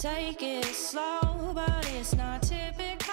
Take it slow, but it's not typical.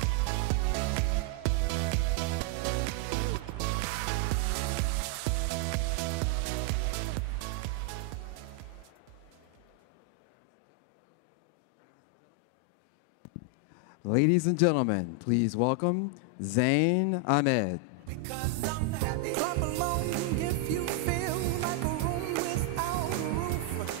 Ladies and gentlemen, please welcome Zayn Ahmed. Clap along if you feel like a room without a roof.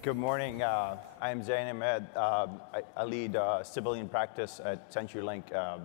Good morning. Uh, I am Zain Ahmed. Uh, I, I lead uh, civilian practice at CenturyLink. Um,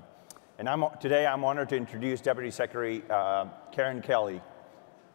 and I'm, today I'm honored to introduce Deputy Secretary uh, Karen Kelley.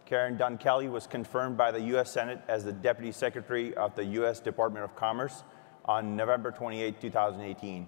Karen Dunn Kelley was confirmed by the U.S. Senate as the Deputy Secretary of the U.S. Department of Commerce on November 28, 2018.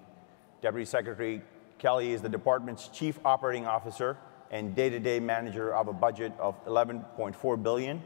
Deputy Secretary Kelley is the department's chief operating officer and day-to-day manager of a budget of 11.4 billion,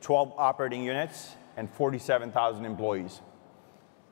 12 operating units, and 47,000 employees.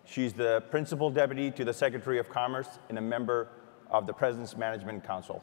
She's the principal deputy to the Secretary of Commerce and a member of the President's Management Council.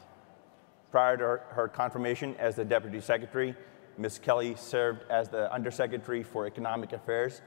Prior to her, her confirmation as the Deputy Secretary, Ms. Kelley served as the Undersecretary for Economic Affairs,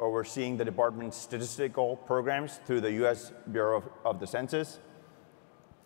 overseeing the department's statistical programs through the U.S. Bureau of, the Census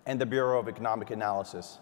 and the Bureau of Economic Analysis.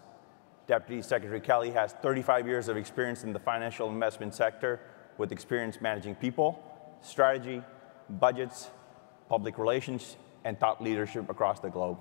Deputy Secretary Kelley has 35 years of experience in the financial investment sector with experience managing people, strategy, budgets, public relations, and thought leadership across the globe.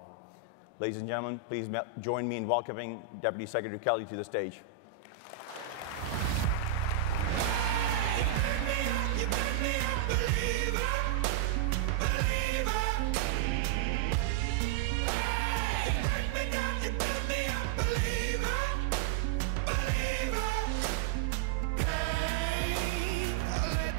Ladies and gentlemen, please join me in welcoming Deputy Secretary Kelley to the stage.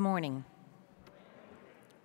Good morning.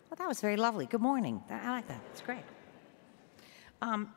Well, that was very lovely. Good morning. I like that. It's great. Um,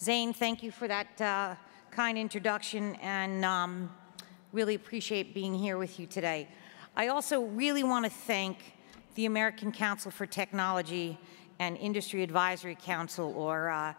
Zane, thank you for that uh, kind introduction. And um, Really appreciate being here with you today. I also really want to thank the American Council for Technology and Industry Advisory Council, or uh,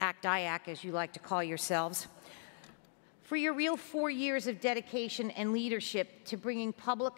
ACT-IAC, as you like to call yourselves, for your real four years of dedication and leadership to bringing public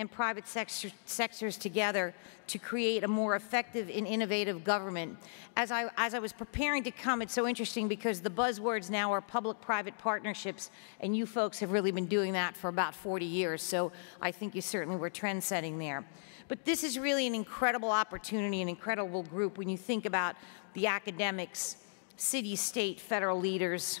and private sector, sectors together to create a more effective and innovative government. As I, as I was preparing to come, it's so interesting because the buzzwords now are public-private partnerships, and you folks have really been doing that for about 40 years, so I think you certainly were trend-setting there. But this is really an incredible opportunity, an incredible group when you think about the academics, city, state, federal leaders,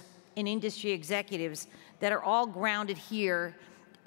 and industry executives that are all grounded here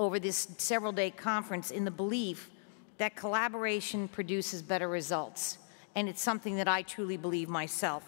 over this several day conference in the belief that collaboration produces better results. And it's something that I truly believe myself.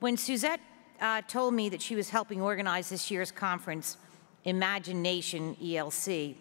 When Suzette uh, told me that she was helping organize this year's conference, Imagine Nation ELC,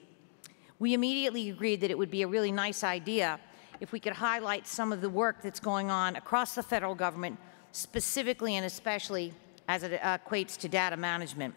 we immediately agreed that it would be a really nice idea if we could highlight some of the work that's going on across the federal government, specifically and especially as it equates to data management.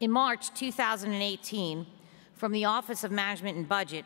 In March 2018, from the Office of Management and Budget,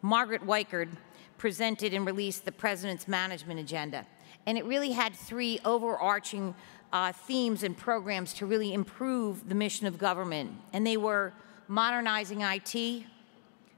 Margaret Weichert presented and released the President's Management Agenda. And it really had three overarching uh, themes and programs to really improve the mission of government. And they were modernizing IT,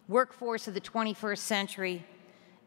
workforce of the 21st century,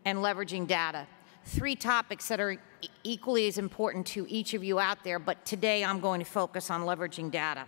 and leveraging data. Three topics that are equally as important to each of you out there, but today I'm going to focus on leveraging data.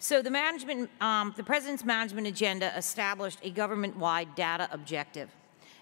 So the management, um, the president's management agenda established a government-wide data objective,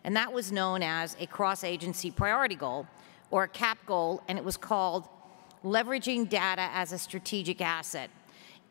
and that was known as a cross-agency priority goal, or a CAP goal, and it was called leveraging data as a strategic asset.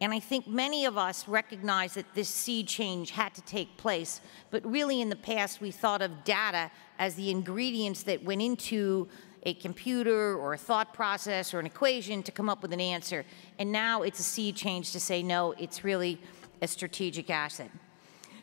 And I think many of us recognize that this sea change had to take place, but really in the past we thought of data as the ingredients that went into a computer or a thought process or an equation to come up with an answer. And now it's a sea change to say, no, it's really a strategic asset.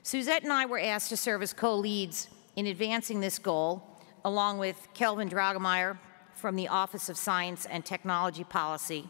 Suzette and I were asked to serve as co-leads in advancing this goal, along with Kelvin Droegemeier from the Office of Science and Technology Policy,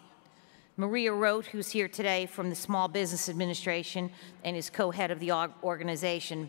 Maria Roat, who's here today from the Small Business Administration and is co-head of the organization,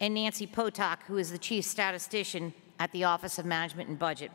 and Nancy Potok, who is the chief statistician at the Office of Management and Budget.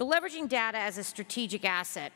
The leveraging data as a strategic asset,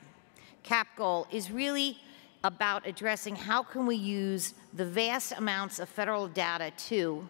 CAP goal, is really about addressing how can we use the vast amounts of federal data to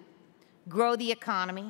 grow the economy,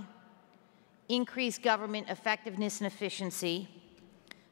increase government effectiveness and efficiency,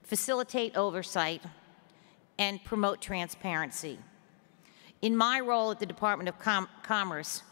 facilitate oversight, and promote transparency. In my role at the Department of Com Commerce,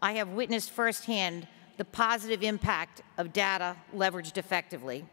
I have witnessed firsthand the positive impact of data leveraged effectively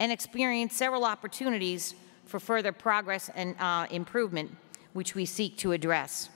and experienced several opportunities for further progress and uh, improvement, which we seek to address.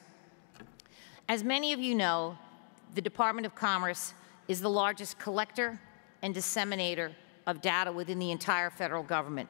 As many of you know, the Department of Commerce is the largest collector and disseminator of data within the entire federal government.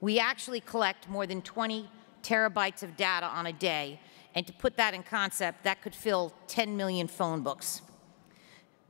We actually collect more than 20 terabytes of data on a day, and to put that in concept, that could fill 10 million phone books.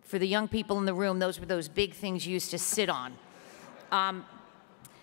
For the young people in the room, those were those big things you used to sit on. Um,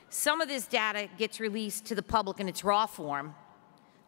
some of this data gets released to the public in its raw form,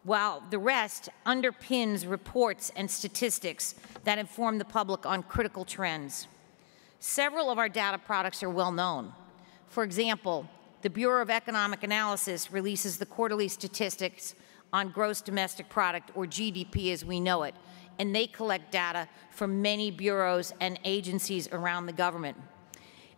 while the rest underpins reports and statistics that inform the public on critical trends. Several of our data products are well known. For example, the Bureau of Economic Analysis releases the quarterly statistics on gross domestic product, or GDP as we know it, and they collect data from many bureaus and agencies around the government.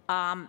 Um,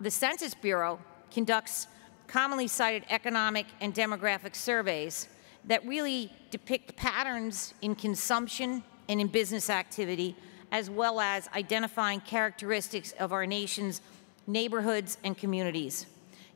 the Census Bureau conducts commonly cited economic and demographic surveys that really depict patterns in consumption and in business activity, as well as identifying characteristics of our nation's neighborhoods and communities.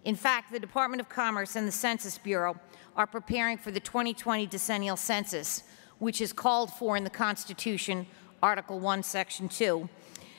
In fact, the Department of Commerce and the Census Bureau are preparing for the 2020 decennial census, which is called for in the Constitution, Article 1, Section 2.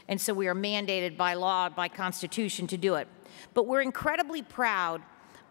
And so we are mandated by law, by Constitution, to do it. But we're incredibly proud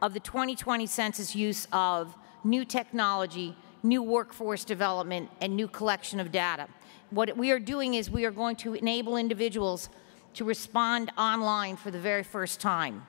of the 2020 census use of new technology, new workforce development, and new collection of data. What we are doing is we are going to enable individuals to respond online for the very first time.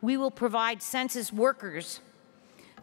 We will provide census workers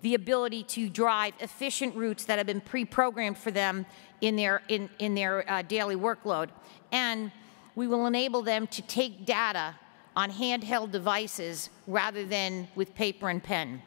the ability to drive efficient routes that have been pre-programmed for them in their, in, in their uh, daily workload. And we will enable them to take data on handheld devices rather than with paper and pen.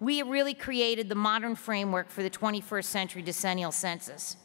We have really created the modern framework for the 21st century decennial census.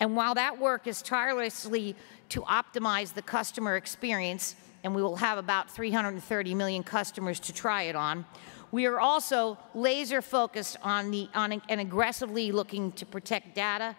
And while that work is tirelessly to optimize the customer experience, and we will have about 330 million customers to try it on, we are also laser focused on, the, on and aggressively looking to protect data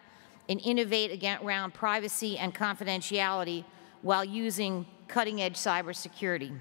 and innovate around privacy and confidentiality while using cutting edge cybersecurity.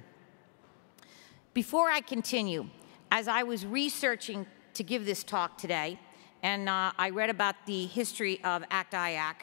Before I continue, as I was researching to give this talk today, and uh, I read about the history of Act IAC,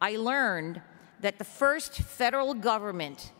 I learned that the first federal government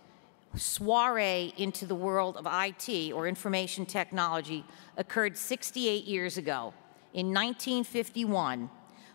soiree into the world of IT or information technology occurred 68 years ago in 1951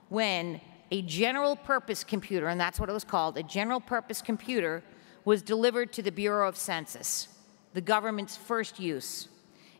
when a general purpose computer, and that's what it was called, a general purpose computer was delivered to the Bureau of Census, the government's first use.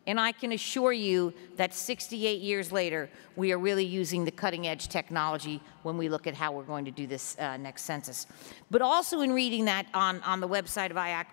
And I can assure you that 68 years later, we are really using the cutting edge technology when we look at how we're going to do this uh, next census. But also in reading that on, on the website of IAC,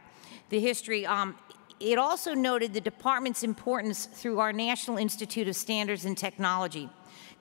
the history, um, it also noted the department's importance through our National Institute of Standards and Technology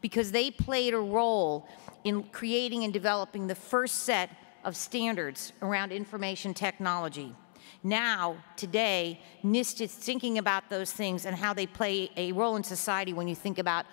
because they played a role in creating and developing the first set of standards around information technology. Now, today, NIST is thinking about those things and how they play a role in society when you think about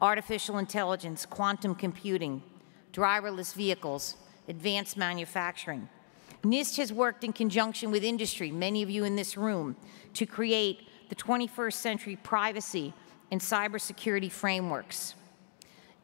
artificial intelligence, quantum computing, driverless vehicles, advanced manufacturing. NIST has worked in conjunction with industry, many of you in this room, to create the 21st century privacy and cybersecurity frameworks.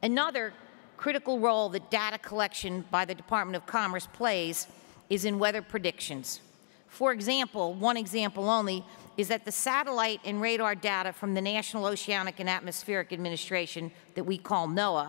Another critical role that data collection by the Department of Commerce plays is in weather predictions. For example, one example only is that the satellite and radar data from the National Oceanic and Atmospheric Administration that we call NOAA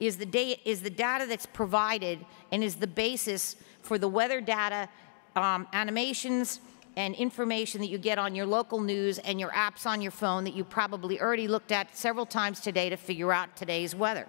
is the, da- is the data that's provided and is the basis for the weather data, um, animations, and information that you get on your local news and your apps on your phone that you probably already looked at several times today to figure out today's weather.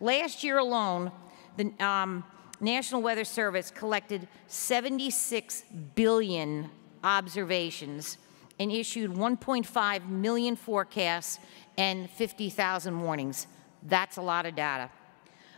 Last year alone, the um, National Weather Service collected 76 billion observations and issued 1.5 million forecasts and 50,000 warnings. That's a lot of data.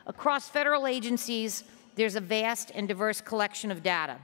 Across federal agencies, there's a vast and diverse collection of data.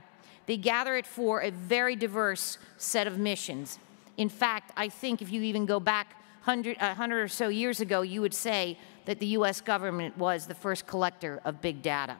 They gather it for a very diverse set of missions. In fact, I think if you even go back 100, 100 or so years ago, you would say that the US government was the first collector of big data.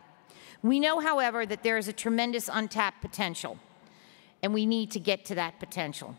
We know, however, that there is a tremendous untapped potential, and we need to get to that potential.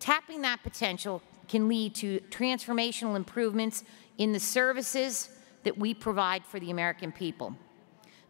Tapping that potential can lead to transformational improvements in the services that we provide for the American people.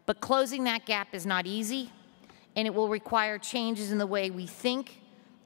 But closing that gap is not easy, and it will require changes in the way we think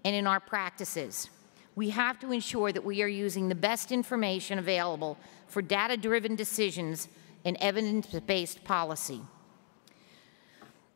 and in our practices. We have to ensure that we are using the best information available for data-driven decisions and evidence-based policy.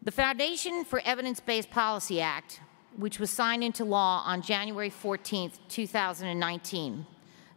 The Foundation for Evidence-Based Policy Act, which was signed into law on January 14, 2019,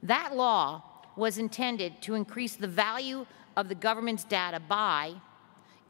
that law was intended to increase the value of the government's data by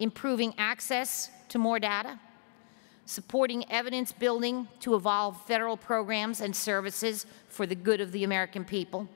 improving access to more data, supporting evidence building to evolve federal programs and services for the good of the American people,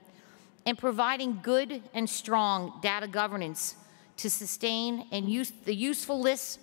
and providing good and strong data governance to sustain and use the usefulness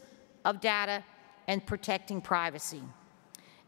of data and protecting privacy.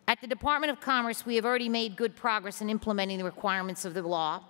At the Department of Commerce, we have already made good progress in implementing the requirements of the law.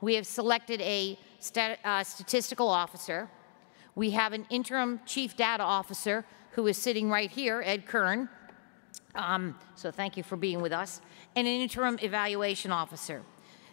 We have selected a stat, uh, statistical officer we have an interim chief data officer who is sitting right here, Ed Kern. Um, so thank you for being with us. And an interim evaluation officer.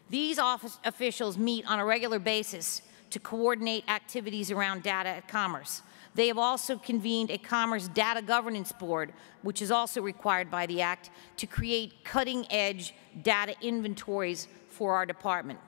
These office officials meet on a regular basis to coordinate activities around data at Commerce. They have also convened a Commerce Data Governance Board, which is also required by the Act, to create cutting edge data inventories for our department.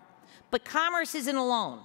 But Commerce isn't alone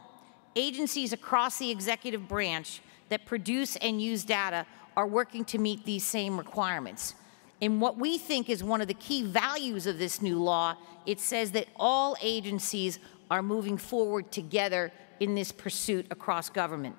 agencies across the executive branch that produce and use data are working to meet these same requirements. And what we think is one of the key values of this new law, it says that all agencies are moving forward together in this pursuit across government.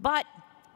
But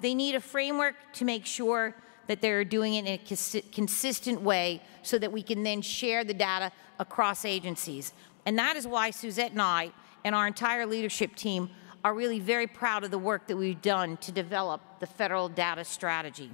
they need a framework to make sure that they're doing it in a consi- consistent way so that we can then share the data across agencies. And that is why Suzette and I and our entire leadership team are really very proud of the work that we've done to develop the federal data strategy.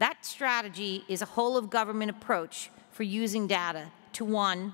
That strategy is a whole of government approach for using data to one,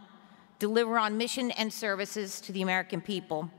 deliver on mission and services to the American people,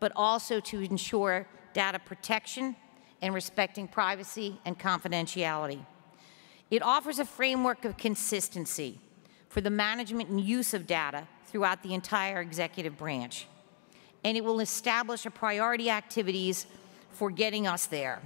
but also to ensure data protection and respecting privacy and confidentiality. It offers a framework of consistency for the management and use of data throughout the entire executive branch. And it will establish a priority activities for getting us there.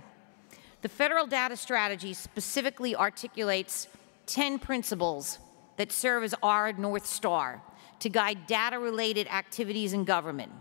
The federal data strategy specifically articulates 10 principles that serve as our North Star to guide data related activities in government.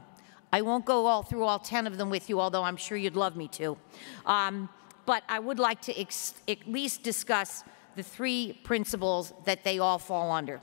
I won't go all through all 10 of them with you, although I'm sure you'd love me to. Um, but I would like to at least discuss the three principles that they all fall under.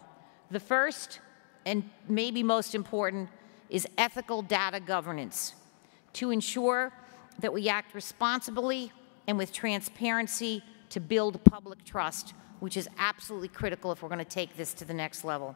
The first, and maybe most important, is ethical data governance to ensure that we act responsibly and with transparency to build public trust, which is absolutely critical if we're going to take this to the next level.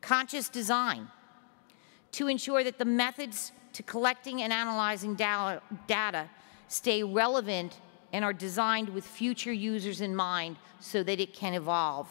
Conscious design to ensure that the methods to collecting and analyzing data, stay relevant and are designed with future users in mind so that it can evolve.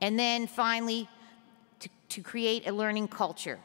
And then finally, to, to create a learning culture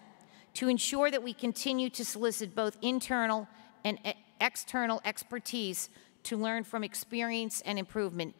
to ensure that we continue to solicit both internal and external expertise to learn from experience and improvement,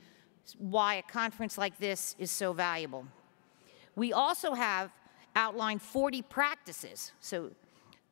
why a conference like this is so valuable. We also have outlined 40 practices, so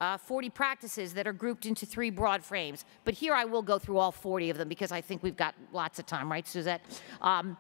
uh, 40 practices that are grouped into three broad frames. But here I will go through all 40 of them because I think we've got lots of time, right, Suzette? Um,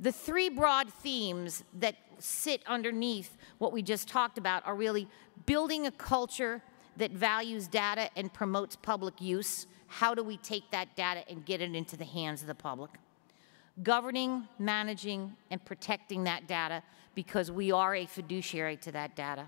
the three broad themes that sit underneath what we just talked about are really building a culture that values data and promotes public use. How do we take that data and get it into the hands of the public? Governing, managing, and protecting that data because we are a fiduciary to that data.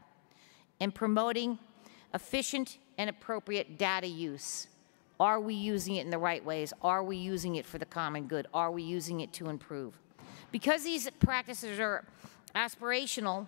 And promoting efficient and appropriate data use. Are we using it in the right ways? Are we using it for the common good? Are we using it to improve? Because these practices are aspirational,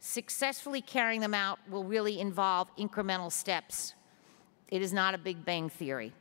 successfully carrying them out will really involve incremental steps. It is not a big bang theory.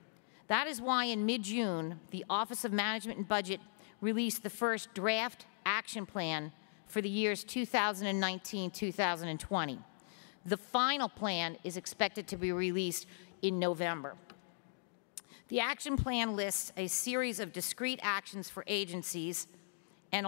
That is why in mid June, the Office of Management and Budget released the first draft action plan for the years 2019 2020. The final plan is expected to be released in November. The action plan lists a series of discrete actions for agencies and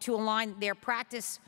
to align their practice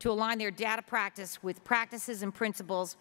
to align their data practice with practices and principles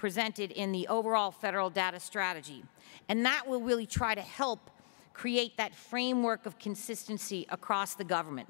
presented in the overall federal data strategy. And that will really try to help create that framework of consistency across the government.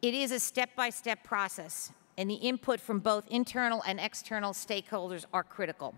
It is a step by step process, and the input from both internal and external stakeholders are critical.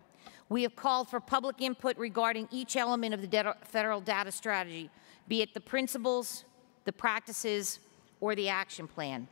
We have called for public input regarding each element of the federal data strategy, be it the principles, the practices, or the action plan.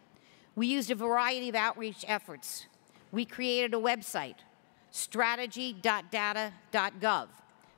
We used a variety of outreach efforts. We created a website, strategy.data.gov,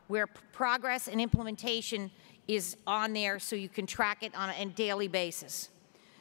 where progress and implementation is on there so you can track it on a daily basis.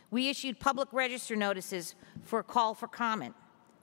We issued public register notices for a call for comment.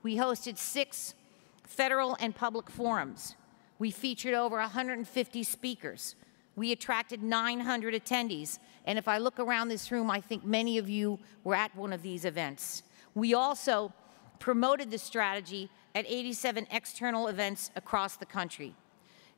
We hosted six federal and public forums. We featured over 150 speakers. We attracted 900 attendees. And if I look around this room, I think many of you were at one of these events. We also promoted the strategy at 87 external events across the country.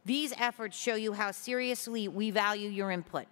These efforts show you how seriously we value your input,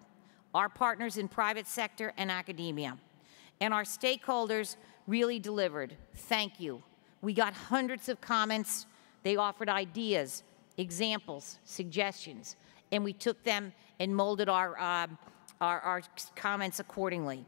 our partners in private sector and academia. And our stakeholders really delivered. Thank you. We got hundreds of comments. They offered ideas, examples, suggestions, and we took them and molded our, um, our, our comments accordingly.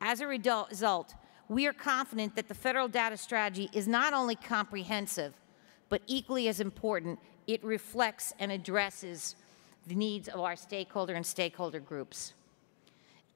As a result, we are confident that the federal data strategy is not only comprehensive, but equally as important, it reflects and addresses the needs of our stakeholder and stakeholder groups.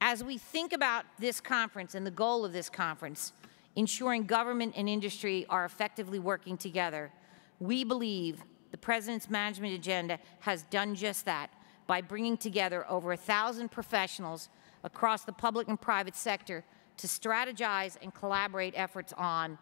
As we think about this conference and the goal of this conference, ensuring government and industry are effectively working together, We believe the President's management agenda has done just that by bringing together over a thousand professionals across the public and private sector to strategize and collaborate efforts on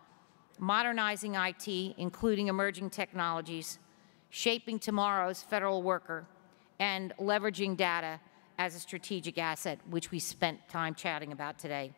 modernizing IT, including emerging technologies, shaping tomorrow's federal worker, and leveraging data as a strategic asset, which we spent time chatting about today.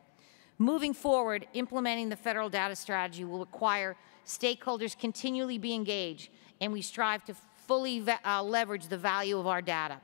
Moving forward, implementing the federal data strategy will require stakeholders continually be engaged, and we strive to fully uh, leverage the value of our data.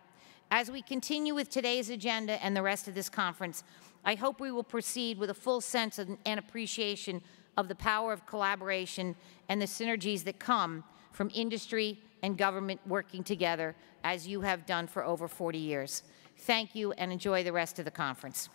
As we continue with today's agenda and the rest of this conference, I hope we will proceed with a full sense of, and appreciation of the power of collaboration and the synergies that come from industry and government working together as you have done for over 40 years. Thank you and enjoy the rest of the conference.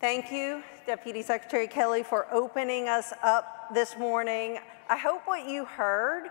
Thank you, Deputy Secretary Kelley, for opening us up this morning. I hope what you heard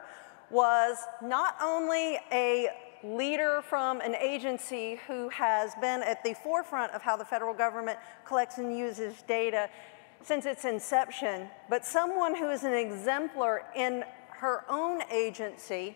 was not only a leader from an agency who has been at the forefront of how the federal government collects and uses data since its inception, but someone who is an exemplar in her own agency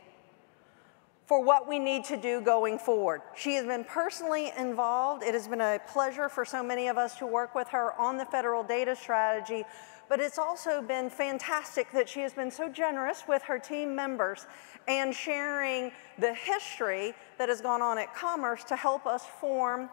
for what we need to do going forward. She has been personally involved. It has been a pleasure for so many of us to work with her on the federal data strategy, but it's also been fantastic that she has been so generous with her team members and sharing the history that has gone on at Commerce to help us form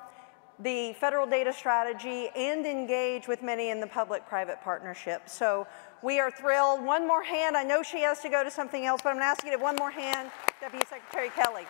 the federal data strategy and engage with many in the public-private partnership. So we are thrilled. One more hand. I know she has to go to something else, but I'm going to ask you to one more hand, Deputy Secretary Kelley.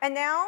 And now,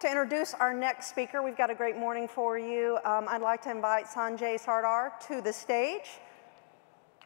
to introduce our next speaker, we've got a great morning for you. Um, I'd like to invite Sanjay Sardar to the stage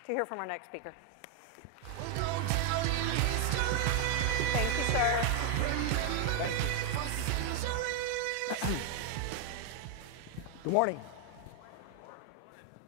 to hear from our next speaker. Thank you, sir. Good morning.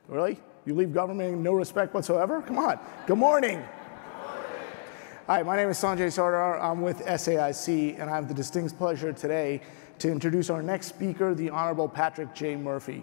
Really? You leave government no respect whatsoever? Come on. Good morning. Hi, my name is Sanjay Sardar. I'm with SAIC, and I have the distinct pleasure today to introduce our next speaker, the Honorable Patrick J. Murphy.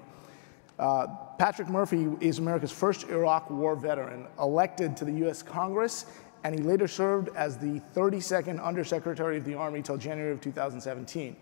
Uh, Patrick Murphy is America's first Iraq War veteran, elected to the U.S. Congress, and he later served as the 32nd Undersecretary of the Army till January of 2017.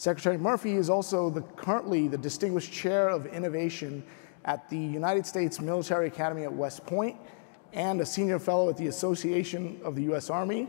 Secretary Murphy is also the, currently the Distinguished Chair of Innovation at the United States Military Academy at West Point and a Senior Fellow at the Association of the U.S. Army,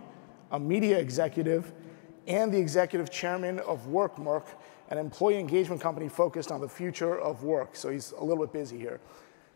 a media executive, and the Executive Chairman of WorkMerc, an employee engagement company focused on the future of work. So he's a little bit busy here.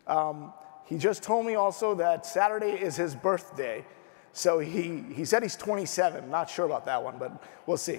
Um, he just told me also that Saturday is his birthday. So he, he said he's 27. Not sure about that one, but we'll see.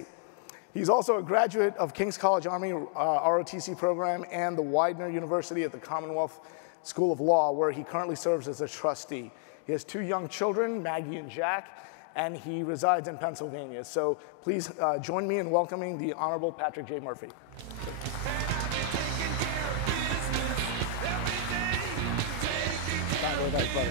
He's also a graduate of King's College Army uh, ROTC program and the Widener University at the Commonwealth School of Law, where he currently serves as a trustee. He has two young children, Maggie and Jack, and he resides in Pennsylvania. So please uh, join me in welcoming the Honorable Patrick J. Murphy.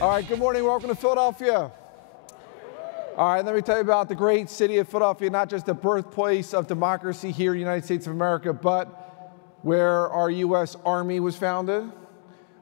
All right, good morning. Welcome to Philadelphia. All right, let me tell you about the great city of Philadelphia, not just the birthplace of democracy here in the United States of America, but where our U.S. Army was founded,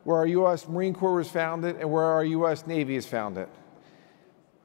where our U.S. Marine Corps was founded, and where our U.S. Navy is founded.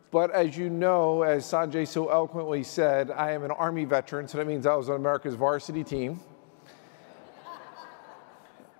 But as you know, as Sanjay so eloquently said, I am an Army veteran, so that means I was on America's varsity team.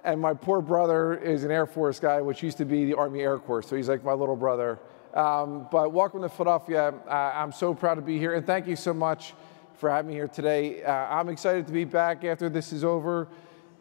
and my poor brother is an Air Force guy, which used to be the Army Air Corps, so he's like my little brother. Um, but welcome to Philadelphia. Uh, I'm so proud to be here, and thank you so much for having me here today. Uh, I'm excited to be back after this is over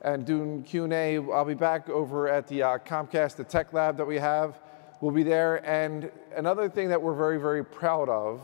and doing Q&A. I'll be back over at the uh, Comcast, the tech lab that we have. We'll be there. And another thing that we're very, very proud of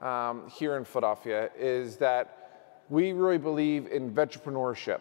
um, here in Philadelphia is that we really believe in entrepreneurship.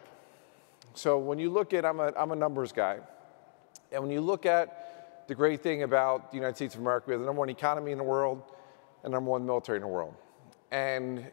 So when you look at, I'm a, I'm a numbers guy, and when you look at the great thing about the United States of America, we have the number one economy in the world and number one military in the world. And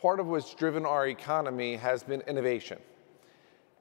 part of what's driven our economy has been innovation.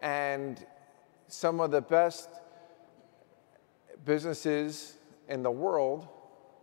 And some of the best businesses in the world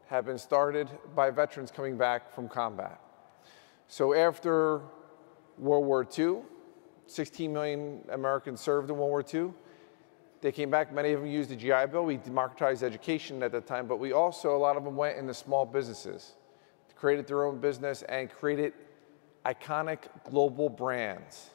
have been started by veterans coming back from combat. So after World War II, 16 million Americans served in World War II. They came back, many of them used the GI Bill. We democratized education at that time, but we also, a lot of them went into small businesses, created their own business, and created iconic global brands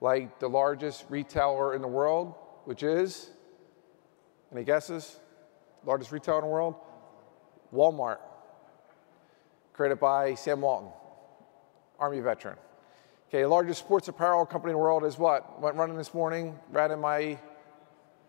like the largest retailer in the world, which is, any guesses? Largest retailer in the world? Walmart. Created by Sam Walton, Army veteran. Okay, largest sports apparel company in the world is what? Went running this morning, ran in my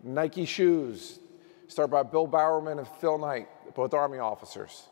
Nike shoes, started by Bill Bowerman and Phil Knight, both Army officers.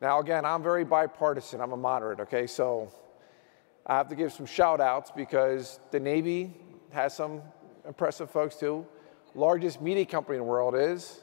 Now, again, I'm very bipartisan. I'm a moderate, okay? So I have to give some shout outs because the Navy has some impressive folks too. Largest media company in the world is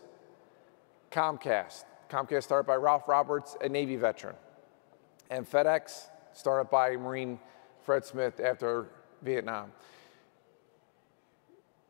Comcast. Comcast started by Ralph Roberts, a Navy veteran. And FedEx started by Marine Fred Smith after Vietnam.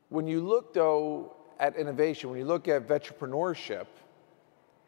When you look, though, at innovation, when you look at entrepreneurship,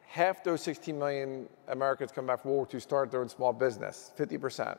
half those 16 million Americans come back from World War II started their own small business, 50%.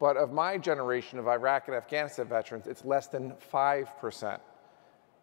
But of my generation of Iraq and Afghanistan veterans, it's less than 5%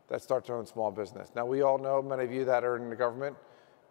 that start their own small business. Now, we all know, many of you that are in the government,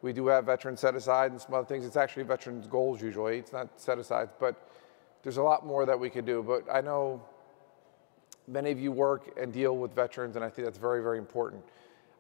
we do have veterans set aside and some other things. It's actually veterans' goals usually, it's not set aside, but there's a lot more that we could do. But I know many of you work and deal with veterans, and I think that's very, very important.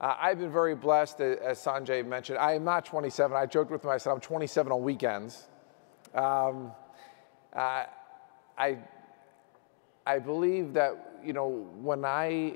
Uh, I've been very blessed, as Sanjay mentioned. I am not 27. I joked with him, I said I'm 27 on weekends. Um, uh, I, I believe that, you know, when I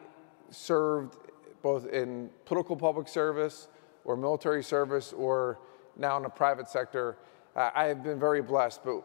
served both in political public service or military service or now in the private sector, uh, I have been very blessed. But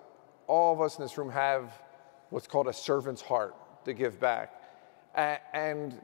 all of us in this room have what's called a servant's heart to give back. and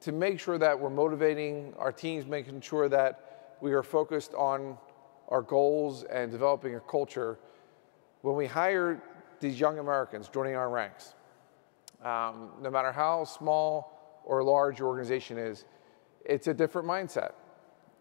to make sure that we're motivating our teams, making sure that we are focused on our goals and developing a culture, when we hire these young Americans joining our ranks, um, no matter how small or large your organization is, it's a different mindset.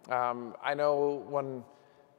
Um, I know when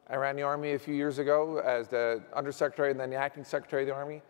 I ran the Army a few years ago as the Undersecretary and then the Acting Secretary of the Army.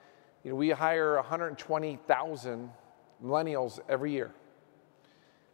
You know, we hire 120,000 millennials every year.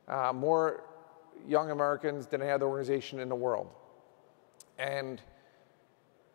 Uh, more young Americans than any other organization in the world. And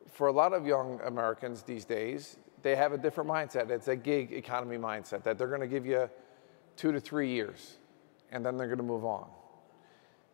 for a lot of young Americans these days, they have a different mindset. It's a gig economy mindset that they're going to give you two to three years and then they're going to move on.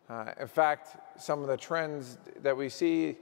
Uh, in fact, some of the trends that we see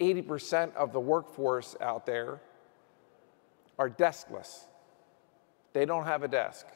80% of the workforce out there are deskless. They don't have a desk.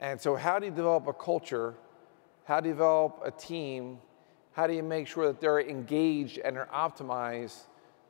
And so, how do you develop a culture? How do you develop a team? How do you make sure that they're engaged and are optimized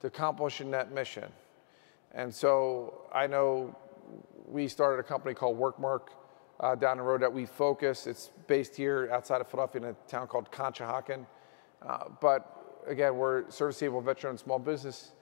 to accomplishing that mission? And so, I know we started a company called WorkMark uh, down the road that we focus. It's based here outside of Philadelphia in a town called Conshohocken. Uh, but again, we're service-able veteran small business,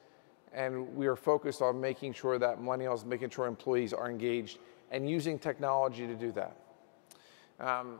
and we are focused on making sure that millennials, making sure employees are engaged and using technology to do that. Um,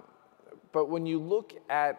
but when you look at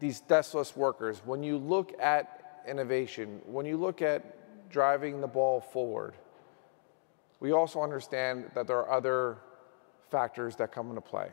these deskless workers, when you look at innovation, when you look at driving the ball forward, we also understand that there are other factors that come into play.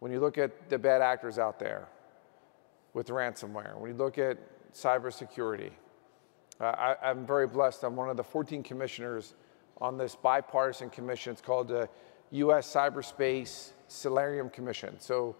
When you look at the bad actors out there, with ransomware. When you look at cybersecurity, uh, I, am very blessed. I'm one of the 14 commissioners on this bipartisan commission. It's called the U.S. Cyberspace Solarium Commission. So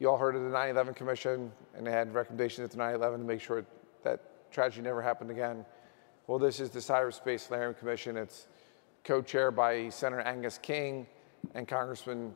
you all heard of the 9/11 Commission, and they had recommendations at the 9/11 to make sure that tragedy never happened again. Well, this is the Cyberspace Solarium Commission. It's co-chaired by Senator Angus King and Congressman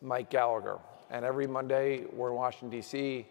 Mike Gallagher. And every Monday, we're in Washington, D.C.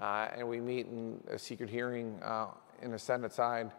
Uh, and we meet in a secret hearing uh, in the Senate side,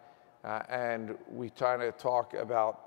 uh, and we try to talk about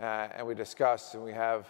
and we discuss, and we have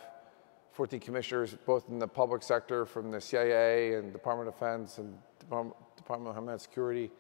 14 commissioners, both in the public sector from the CIA and Department of Defense and Department of Homeland Security,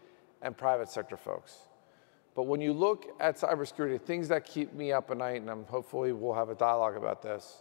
and private sector folks. But when you look at cybersecurity, things that keep me up at night, and I'm, hopefully we'll have a dialogue about this,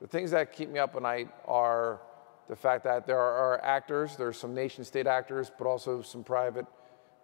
the things that keep me up at night are the fact that there are actors, there's some nation state actors, but also some private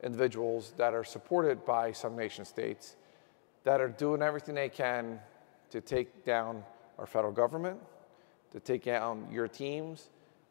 individuals that are supported by some nation states that are doing everything they can to take down our federal government, to take down your teams,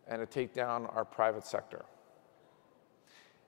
and to take down our private sector.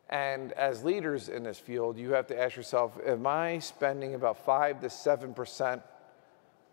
And as leaders in this field, you have to ask yourself, am I spending about 5 to 7%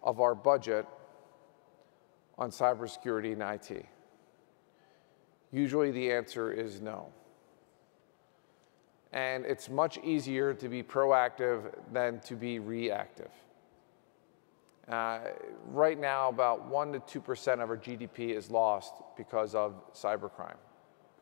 of our budget on cybersecurity and IT? Usually the answer is no. And it's much easier to be proactive than to be reactive. Uh, right now, about 1% to 2% of our GDP is lost because of cybercrime,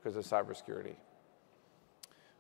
because of cybersecurity.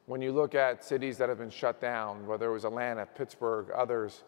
When you look at cities that have been shut down, whether it was Atlanta, Pittsburgh, others,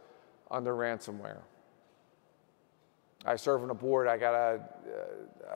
under ransomware. I serve on a board, I got a,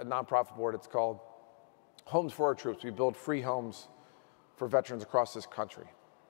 a nonprofit board, it's called Homes for Our Troops. We build free homes for veterans across this country.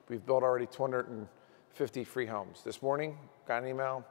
We've built already 250 free homes. This morning, got an email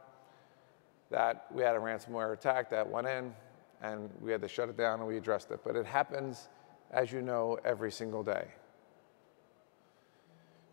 that we had a ransomware attack that went in and we had to shut it down and we addressed it. But it happens, as you know, every single day.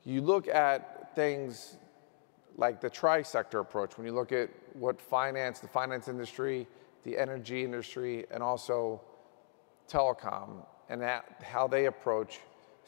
You look at things like the tri-sector approach, when you look at what finance, the finance industry, the energy industry, and also telecom, and that, how they approach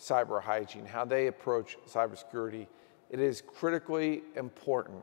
cyber hygiene, how they approach cybersecurity, it is critically important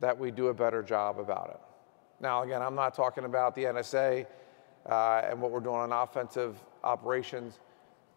that we do a better job about it. Now, again, I'm not talking about the NSA uh, and what we're doing on offensive operations.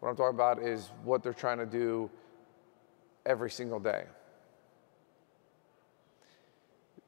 What I'm talking about is what they're trying to do every single day.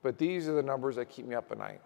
But these are the numbers that keep me up at night.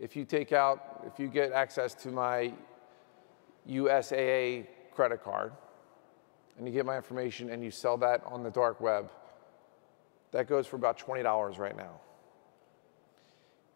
If you take out, if you get access to my USAA credit card and you get my information and you sell that on the dark web, that goes for about $20 right now.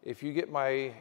If you get my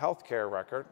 healthcare record,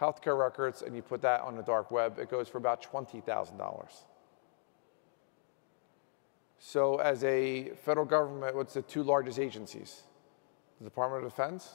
healthcare records, and you put that on the dark web, it goes for about $20,000. So, as a federal government, what's the two largest agencies? The Department of Defense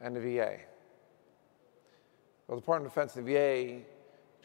and the VA. Well, the Department of Defense and the VA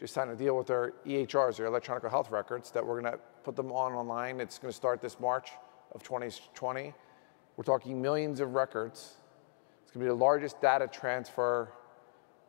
just signed a deal with their EHRs, their electronic health records, that we're going to put them on online. It's going to start this March of 2020. We're talking millions of records. It's going to be the largest data transfer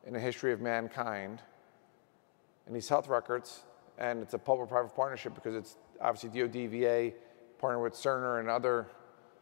in the history of mankind. And these health records, and it's a public-private partnership because it's obviously DoD, VA, partner with Cerner and other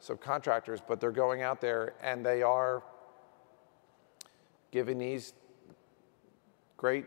subcontractors, but they're going out there and they are giving these great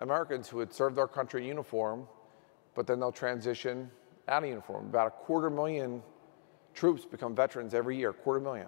Americans who had served our country in uniform, but then they'll transition out of uniform. About a quarter million troops become veterans every year, quarter million.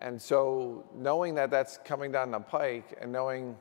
And so knowing that that's coming down the pike and knowing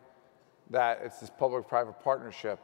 that it's this public-private partnership,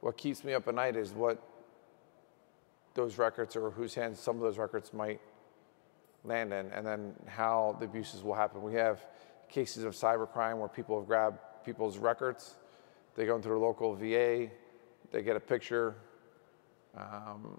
what keeps me up at night is what those records or whose hands some of those records might land in, and then how the abuses will happen. We have cases of cybercrime where people have grabbed people's records, they go into their local VA, they get a picture, um,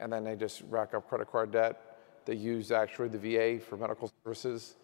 and then they just rack up credit card debt. They use actually the VA for medical services,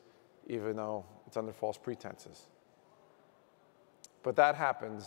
even though it's under false pretenses. But that happens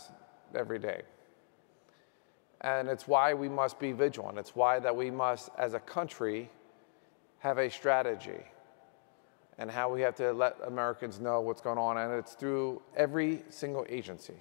every day. And it's why we must be vigilant. It's why that we must, as a country, have a strategy and how we have to let Americans know what's going on. And it's through every single agency,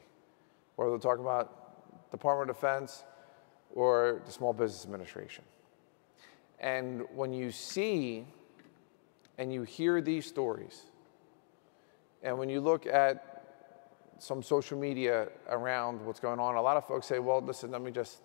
whether we're talking about Department of Defense or the Small Business Administration. And when you see and you hear these stories, and when you look at some social media around what's going on. A lot of folks say, well, listen, let me just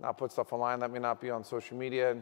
not put stuff online, let me not be on social media.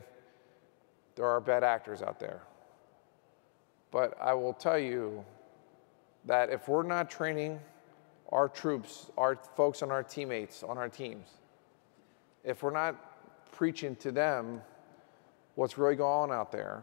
There are bad actors out there. But I will tell you that if we're not training our troops, our folks and our teammates on our teams, if we're not preaching to them what's really going on out there,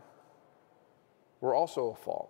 we're also a fault.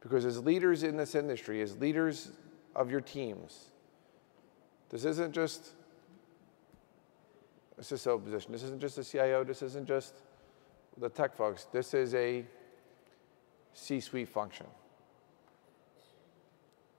Because as leaders in this industry, as leaders of your teams, this isn't just a CISO position. This isn't just a CIO. This isn't just the tech folks. This is a C suite function.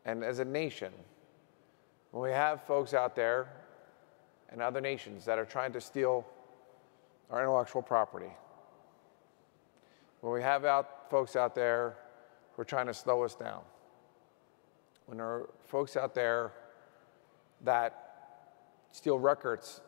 And as a nation, when we have folks out there and other nations that are trying to steal our intellectual property, when we have out folks out there who are trying to slow us down, when there are folks out there that steal records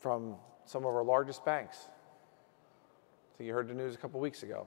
from some of our largest banks. So you heard the news a couple weeks ago.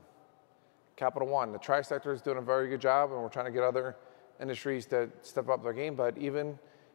Capital One, the tri sector is doing a very good job, and we're trying to get other industries to step up their game. But even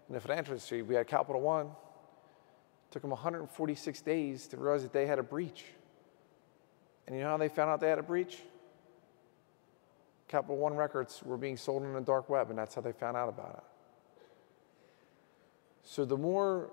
in the financial industry, we had Capital One. It took them 146 days to realize that they had a breach. And you know how they found out they had a breach? Capital One records were being sold on the dark web, and that's how they found out about it. So the more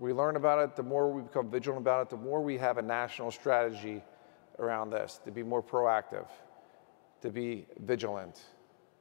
we learn about it, the more we become vigilant about it, the more we have a national strategy around this to be more proactive, to be vigilant,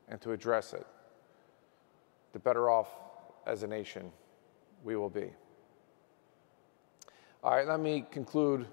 and to address it, the better off as a nation we will be. All right, let me conclude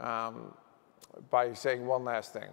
um, by saying one last thing.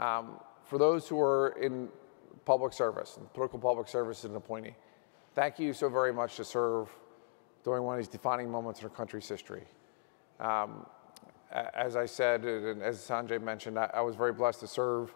Um, for those who are in public service, and political public service as an appointee, thank you so very much to serve during one of these defining moments in our country's history. Um, as I said, and as Sanjay mentioned, I, I was very blessed to serve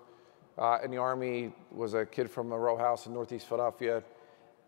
uh, in the Army, was a kid from a row house in Northeast Philadelphia,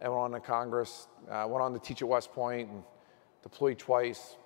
and went on to Congress, uh, went on to teach at West Point, and deployed twice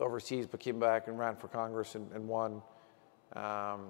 overseas, but came back and ran for Congress and, and won, um,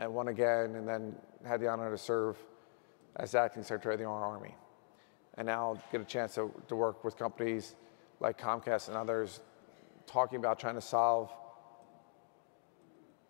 and won again, and then had the honor to serve as acting Secretary of the Army. And now get a chance to, to work with companies like Comcast and others talking about trying to solve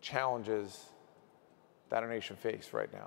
challenges that our nation face right now.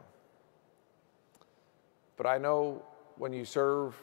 But I know when you serve,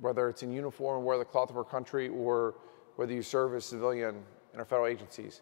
whether it's in uniform, wear the cloth of our country, or whether you serve as civilian in our federal agencies,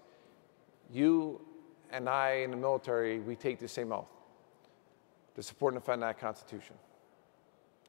you and I in the military, we take the same oath to support and defend that Constitution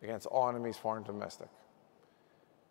against all enemies, foreign and domestic.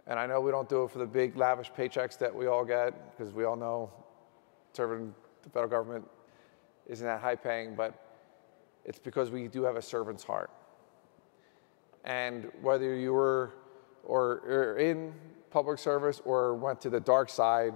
And I know we don't do it for the big, lavish paychecks that we all get, because we all know serving the federal government isn't that high paying, but it's because we do have a servant's heart. And whether you were or, or in public service or went to the dark side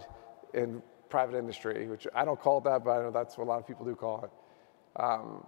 in private industry, which I don't call it that, but I know that's what a lot of people do call it. Um,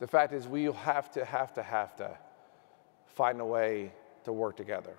the fact is, we have to, have to, have to find a way to work together.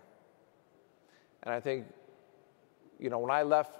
And I think, you know, when I left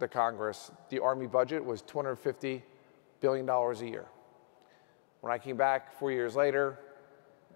the Congress, the Army budget was $250 billion dollars a year. When I came back four years later,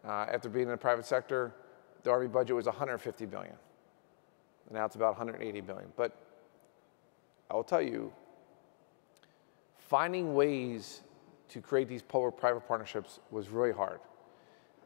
uh, after being in the private sector, the Army budget was 150 billion. And now it's about 180 billion. But I will tell you, finding ways to create these public-private partnerships was really hard.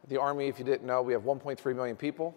The Army, if you didn't know, we have 1.3 million people.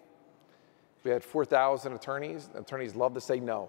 We had 4,000 attorneys. Attorneys love to say no.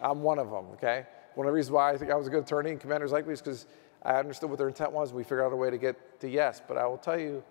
I'm one of them, okay? One of the reasons why I think I was a good attorney and commanders like me is because I understood what their intent was and we figured out a way to get to yes. But I will tell you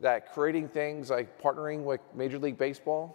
that creating things like partnering with Major League Baseball,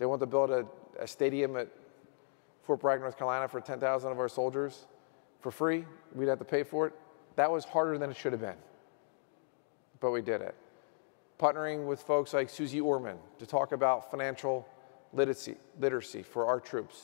they want to build a, a stadium at Fort Bragg, North Carolina for 10,000 of our soldiers for free. We'd have to pay for it. That was harder than it should have been but we did it. Partnering with folks like Suze Orman to talk about financial literacy, literacy for our troops,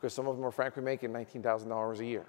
because some of them are frankly making $19,000 a year.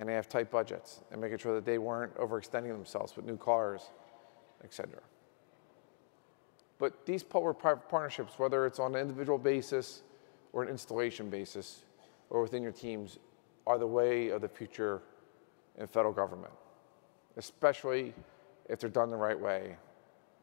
And they have tight budgets, and making sure that they weren't overextending themselves with new cars, et cetera. But these public-private partnerships, whether it's on an individual basis or an installation basis or within your teams, are the way of the future in federal government, especially if they're done the right way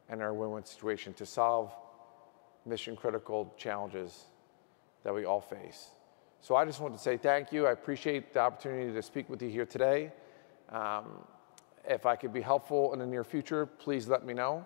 and are a win-win situation to solve mission critical challenges that we all face. So I just want to say thank you. I appreciate the opportunity to speak with you here today. Um, if I could be helpful in the near future, please let me know.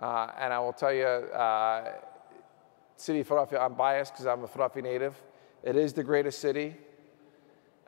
Uh, and I will tell you, uh, City of Philadelphia, I'm biased because I'm a Philadelphia native. It is the greatest city,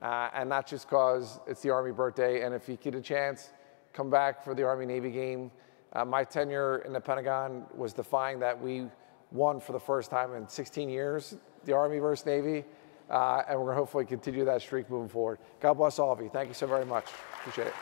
uh, and not just because it's the Army birthday. And if you get a chance, come back for the Army Navy game. Uh, my tenure in the Pentagon was defying that we won for the first time in 16 years, the Army versus Navy. Uh, and we're going to hopefully continue that streak moving forward. God bless all of you. Thank you so very much. Appreciate it.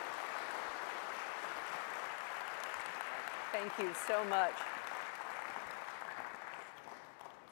Thank you so much.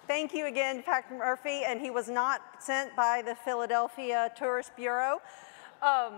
Thank you again, Patrick Murphy, and he was not sent by the Philadelphia Tourist Bureau. Um,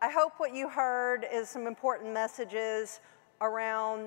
I hope what you heard is some important messages around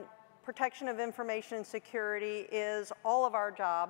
protection of information and security is all of our job,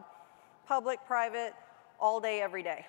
public, private, all day, every day.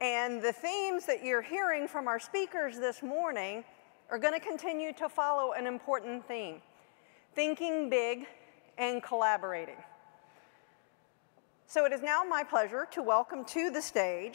And the themes that you're hearing from our speakers this morning are going to continue to follow an important theme thinking big and collaborating. So it is now my pleasure to welcome to the stage,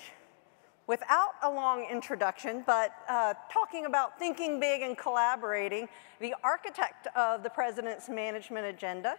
without a long introduction, but uh, talking about thinking big and collaborating, the architect of the President's Management Agenda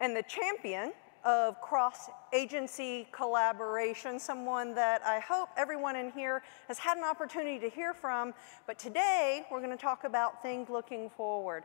and the champion of cross-agency collaboration, someone that I hope everyone in here has had an opportunity to hear from, but today we're gonna talk about things looking forward.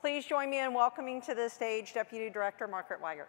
Please join me in welcoming to the stage Deputy Director Margaret Weichert.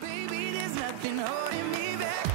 Baby, there's nothing holding me back.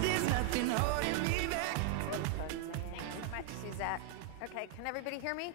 There's nothing holding me back. Thanks so much, Suzette. Okay, can everybody hear me?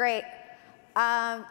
Great. Um,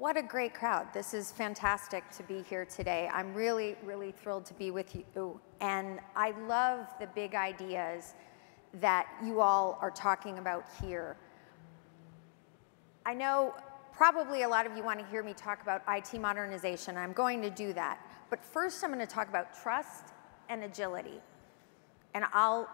what a great crowd. This is fantastic to be here today. I'm really, really thrilled to be with you. And I love the big ideas that you all are talking about here. I know probably a lot of you want to hear me talk about IT modernization. I'm going to do that. But first, I'm going to talk about trust and agility. And I'll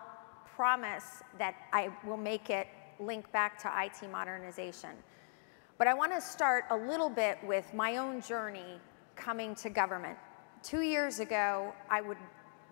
promise that I will make it link back to IT modernization. But I want to start a little bit with my own journey coming to government. Two years ago, I would,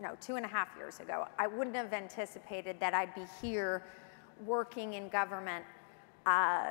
no, two and a half years ago, I wouldn't have anticipated that I'd be here working in government uh,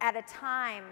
at a time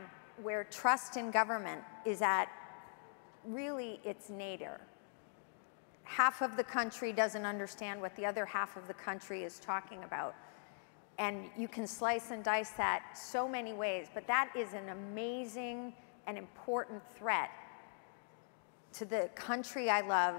where trust in government is at really its nadir. Half of the country doesn't understand what the other half of the country is talking about. And you can slice and dice that so many ways, but that is an amazing and important threat to the country I love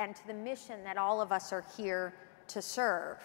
and to the mission that all of us are here to serve.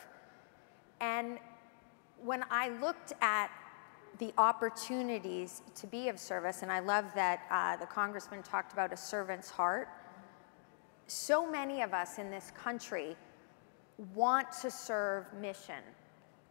And when I looked at the opportunities to be of service, and I love that uh, the congressman talked about a servant's heart. So many of us in this country want to serve mission,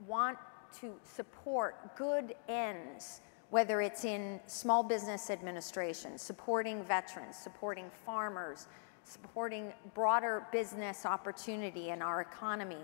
want to support good ends, whether it's in small business administration, supporting veterans, supporting farmers, supporting broader business opportunity in our economy.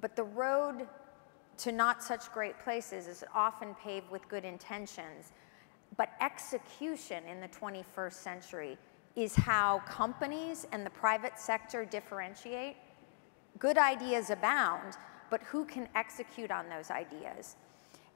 But the road to not such great places is often paved with good intentions. But execution in the 21st century is how companies and the private sector differentiate. Good ideas abound, but who can execute on those ideas?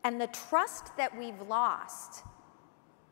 And the trust that we've lost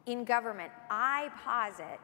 in government, I posit,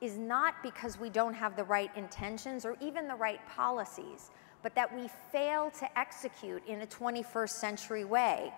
is not because we don't have the right intentions or even the right policies, but that we fail to execute in a 21st century way,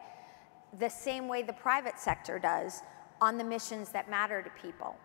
the same way the private sector does on the missions that matter to people.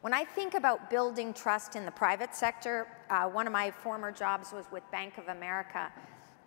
When I think about building trust in the private sector, uh, one of my former jobs was with Bank of America.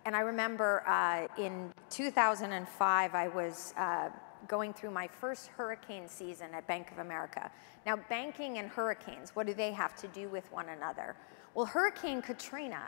And I remember uh, in 2005, I was uh, going through my first hurricane season at Bank of America. Now, banking and hurricanes, what do they have to do with one another? Well, Hurricane Katrina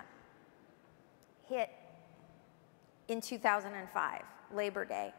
hit in 2005, Labor Day.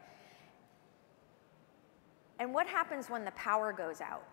And what happens when the power goes out?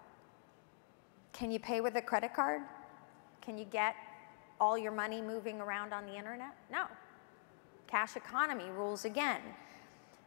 Can you pay with a credit card? Can you get all your money moving around on the internet? No. Cash economy rules again.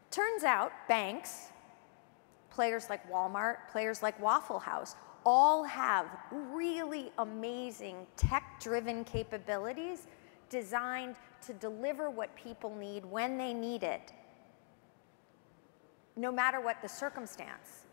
Turns out banks, players like Walmart, players like Waffle House, all have really amazing tech driven capabilities designed to deliver what people need when they need it, no matter what the circumstance.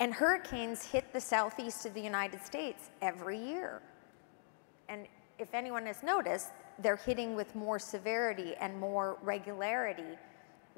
And hurricanes hit the southeast of the United States every year. And if anyone has noticed, they're hitting with more severity and more regularity.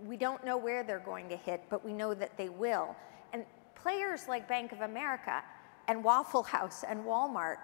We don't know where they're going to hit, but we know that they will. And players like Bank of America and Waffle House and Walmart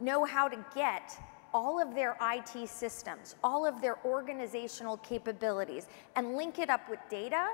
know how to get all of their IT systems, all of their organizational capabilities, and link it up with data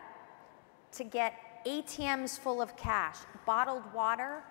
to get ATMs full of cash, bottled water,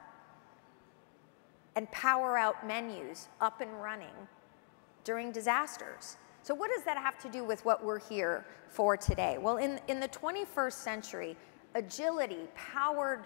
and power out menus up and running during disasters. So, what does that have to do with what we're here for today? Well, in, in the 21st century, agility powered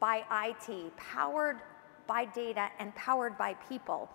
by IT, powered by data, and powered by people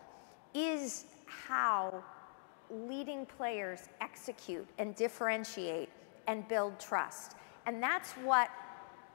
is how leading players execute and differentiate and build trust. And that's what,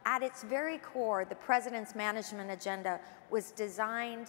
at its very core, the president's management agenda was designed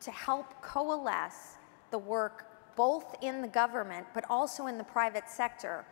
to help coalesce the work both in the government but also in the private sector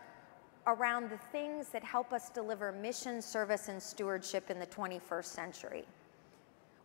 around the things that help us deliver mission, service, and stewardship in the 21st century.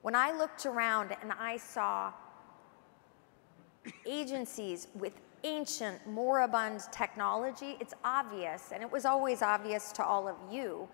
When I looked around and I saw agencies with ancient, moribund technology, it's obvious, and it was always obvious to all of you,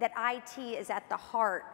that IT is at the heart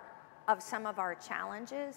of some of our challenges.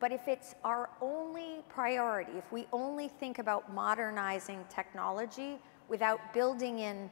But if it's our only priority, if we only think about modernizing technology without building in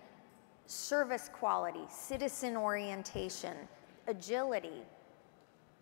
service quality, citizen orientation, agility,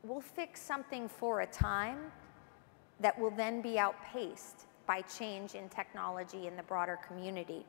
we'll fix something for a time that will then be outpaced by change in technology in the broader community.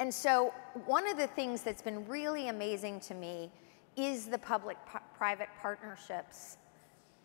And so, one of the things that's been really amazing to me is the public private partnerships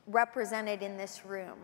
represented in this room.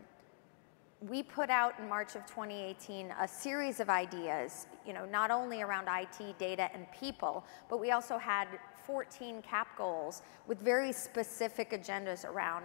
We put out in March of 2018 a series of ideas, you know, not only around IT, data, and people, but we also had 14 CAP goals with very specific agendas around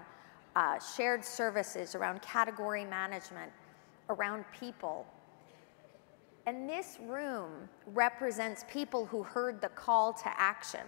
uh, shared services, around category management, around people. And this room represents people who heard the call to action.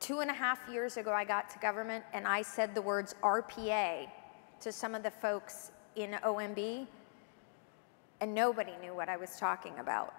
Two and a half years ago, I got to government and I said the words RPA to some of the folks in OMB, and nobody knew what I was talking about.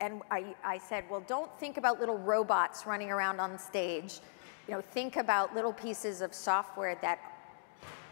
And I, I said, well, don't think about little robots running around on stage. You know, think about little pieces of software that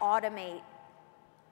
automate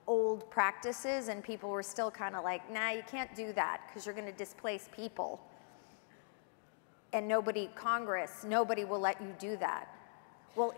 old practices and people were still kind of like, nah, you can't do that because you're going to displace people. And nobody, Congress, nobody will let you do that. Well,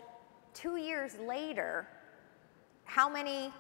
two years later, how many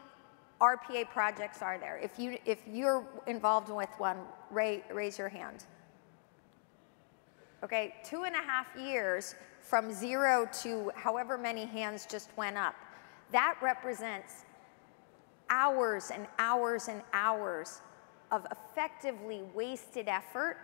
RPA projects are there? If, you, if you're involved with one, raise, raise your hand. Okay, two and a half years from zero to however many hands just went up. That represents hours and hours and hours of effectively wasted effort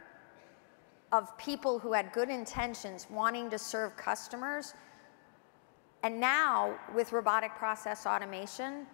of people who had good intentions wanting to serve customers. And now, with robotic process automation,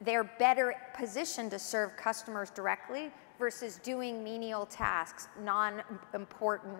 they're better positioned to serve customers directly versus doing menial tasks, non important,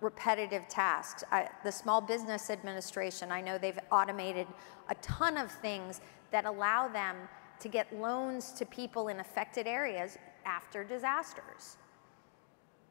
repetitive tasks. I, the Small Business Administration, I know they've automated a ton of things that allow them to get loans to people in affected areas after disasters.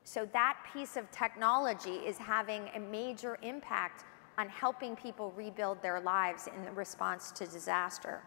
So that piece of technology is having a major impact on helping people rebuild their lives in the response to disaster.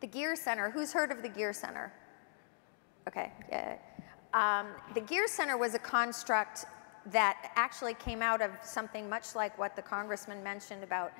The Gear Center, who's heard of the Gear Center? Okay, yeah. Um, the Gear Center was a construct that actually came out of something much like what the congressman mentioned about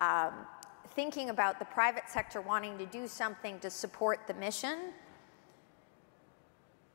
um, thinking about the private sector wanting to do something to support the mission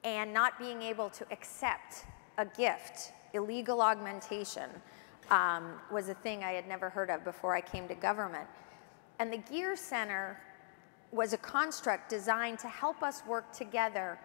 and not being able to accept a gift, illegal augmentation, um, was a thing I had never heard of before I came to government. And the Gear Center was a construct designed to help us work together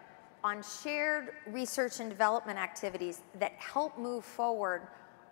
on shared research and development activities that help move forward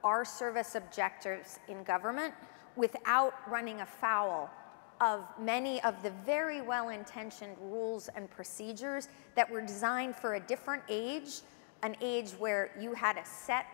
our service objectives in government without running afoul of many of the very well intentioned rules and procedures that were designed for a different age, an age where you had a set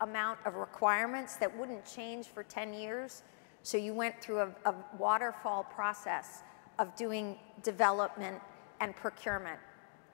amount of requirements that wouldn't change for 10 years. So you went through a, a waterfall process of doing development and procurement.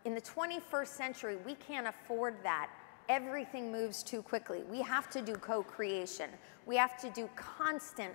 In the 21st century, we can't afford that everything moves too quickly. We have to do co creation. We have to do constant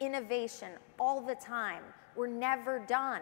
innovation all the time. We're never done.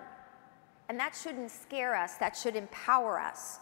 And that shouldn't scare us, that should empower us.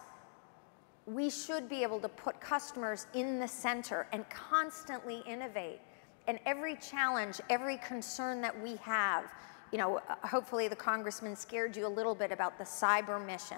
We should be able to put customers in the center and constantly innovate. And every challenge, every concern that we have, you know, hopefully the congressman scared you a little bit about the cyber mission.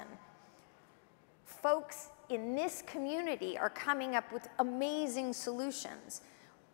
Folks in this community are coming up with amazing solutions.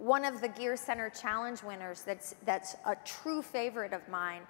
One of the Gear Center Challenge winners that's, that's a true favorite of mine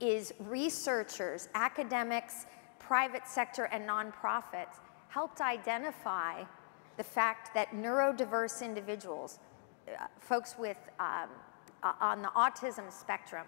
is researchers, academics, private sector, and nonprofits helped identify the fact that neurodiverse individuals, uh, folks with um, uh, on the autism spectrum,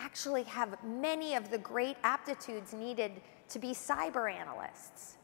actually have many of the great aptitudes needed to be cyber analysts.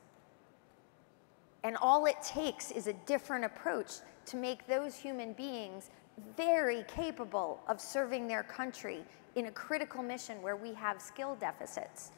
And all it takes is a different approach to make those human beings very capable of serving their country in a critical mission where we have skill deficits.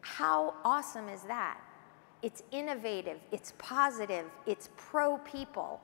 How awesome is that? It's innovative, it's positive, it's pro people,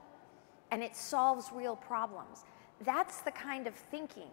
and it solves real problems. That's the kind of thinking.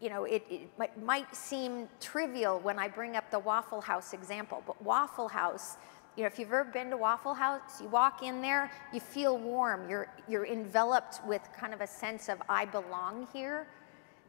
You know, it, it might, might seem trivial when I bring up the Waffle House example, but Waffle House you know, if you've ever been to Waffle House, you walk in there, you feel warm. You're, you're enveloped with kind of a sense of, I belong here.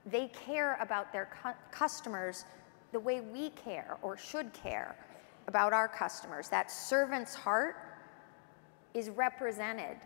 They care about their cu customers the way we care or should care about our customers. That servant's heart is represented.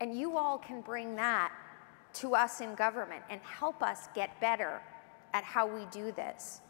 And you all can bring that to us in government and help us get better at how we do this.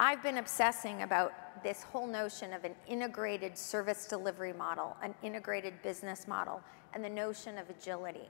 I've been obsessing about this whole notion of an integrated service delivery model, an integrated business model, and the notion of agility.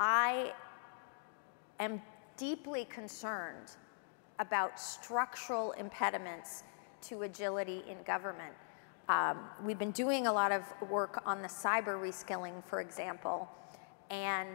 I am deeply concerned about structural impediments to agility in government. Um, we've been doing a lot of work on the cyber reskilling, for example, and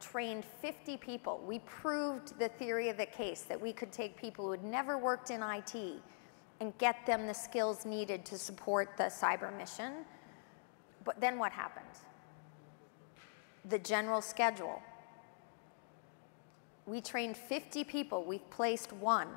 trained 50 people. We proved the theory of the case that we could take people who had never worked in IT and get them the skills needed to support the cyber mission. But then what happened? The general schedule. We trained 50 people, we've placed one.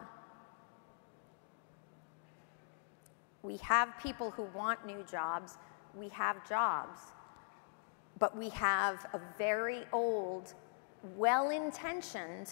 We have people who want new jobs, we have jobs, but we have a very old, well intentioned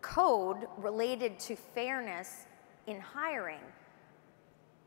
code related to fairness in hiring,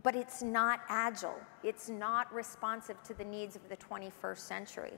but it's not agile. It's not responsive to the needs of the 21st century.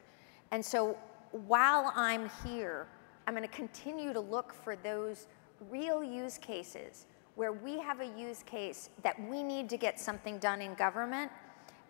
And so while I'm here, I'm going to continue to look for those real use cases where we have a use case that we need to get something done in government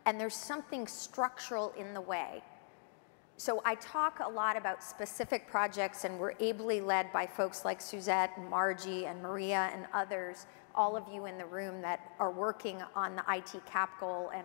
and there's something structural in the way. So I talk a lot about specific projects and we're ably led by folks like Suzette and Margie and Maria and others all of you in the room that are working on the IT cap goal and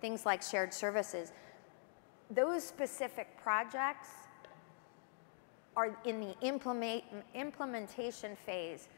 things like shared services. Those specific projects are in the implement, implementation phase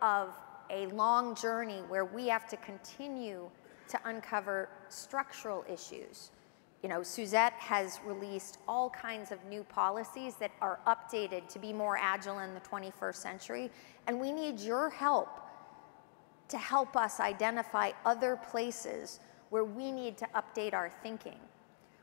of a long journey where we have to continue to uncover structural issues. You know, Suzette has released all kinds of new policies that are updated to be more agile in the 21st century, and we need your help to help us identify other places where we need to update our thinking.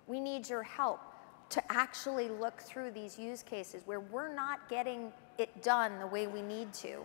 We need your help to actually look through these use cases where we're not getting it done the way we need to.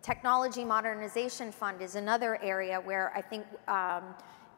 Technology Modernization Fund is another area where I think, um,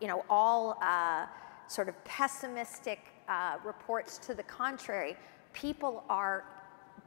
you know, all uh, sort of pessimistic uh, reports to the contrary, people are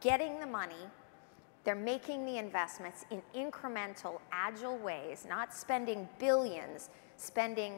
getting the money they're making the investments in incremental, agile ways, not spending billions, spending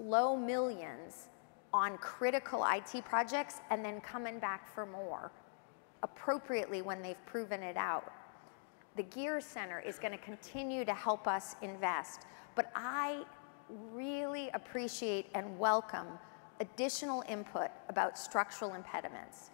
low millions on critical IT projects and then coming back for more appropriately when they've proven it out. The Gear Center is going to continue to help us invest, but I really appreciate and welcome additional input about structural impediments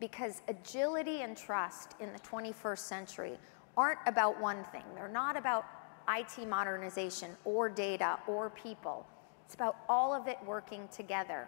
because agility and trust in the 21st century aren't about one thing. They're not about IT modernization or data or people. It's about all of it working together.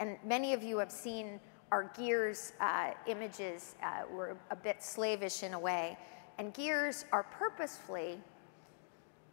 And many of you have seen our gears uh, images uh, were a bit slavish in a way. And gears are purposefully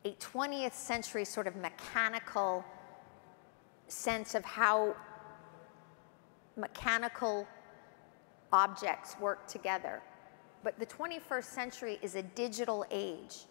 a 20th century sort of mechanical sense of how mechanical objects work together. But the 21st century is a digital age,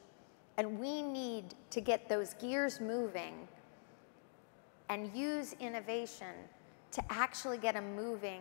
and we need to get those gears moving and use innovation to actually get them moving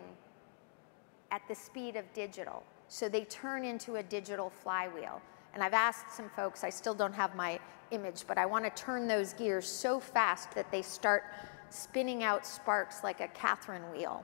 at the speed of digital. So they turn into a digital flywheel. And I've asked some folks, I still don't have my image, but I want to turn those gears so fast that they start spinning out sparks like a Catherine wheel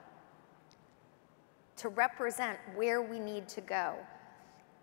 to represent where we need to go.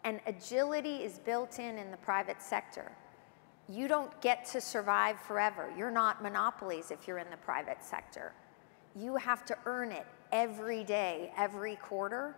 And agility is built in in the private sector. You don't get to survive forever. You're not monopolies if you're in the private sector. You have to earn it every day, every quarter.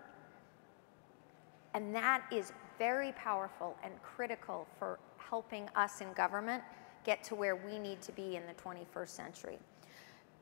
And that is very powerful and critical for helping us in government get to where we need to be in the 21st century.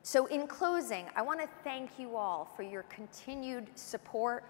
So, in closing, I want to thank you all for your continued support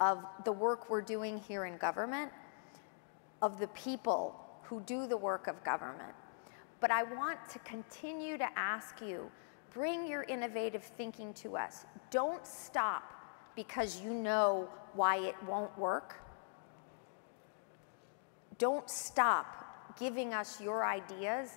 of the work we're doing here in government, of the people who do the work of government. But I want to continue to ask you bring your innovative thinking to us. Don't stop because you know why it won't work. Don't stop giving us your ideas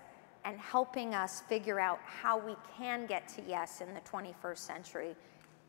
and helping us figure out how we can get to yes in the 21st century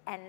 and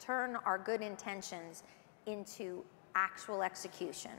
turn our good intentions into actual execution.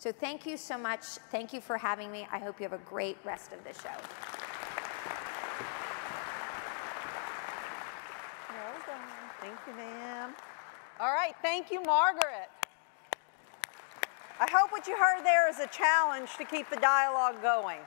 So, thank you so much. Thank you for having me. I hope you have a great rest of the show. Thank you, ma'am. All right, thank you, Margaret. I hope what you heard there is a challenge to keep the dialogue going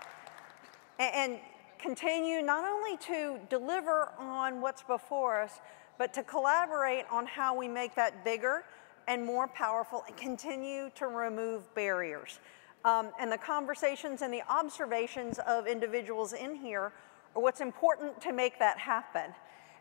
and, continue not only to deliver on what's before us, but to collaborate on how we make that bigger and more powerful and continue to remove barriers. Um, and the conversations and the observations of individuals in here are what's important to make that happen.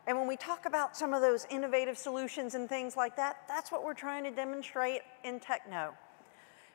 And when we talk about some of those innovative solutions and things like that, that's what we're trying to demonstrate in Techno.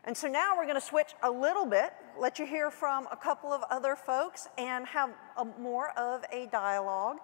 And so now we're going to switch a little bit, let you hear from a couple of other folks, and have a, more of a dialogue.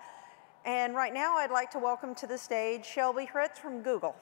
And right now, I'd like to welcome to the stage Shelby Fritz from Google.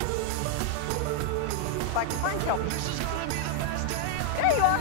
If I can find Shelby. There you are.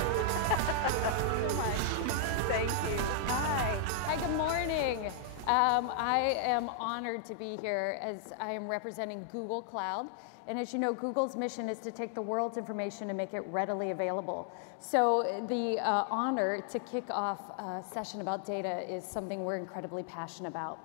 Thank you. Hi. Hi, good morning. Um, I am honored to be here as I am representing Google Cloud. And as you know, Google's mission is to take the world's information and make it readily available. So the uh, honor to kick off a session about data is something we're incredibly passionate about.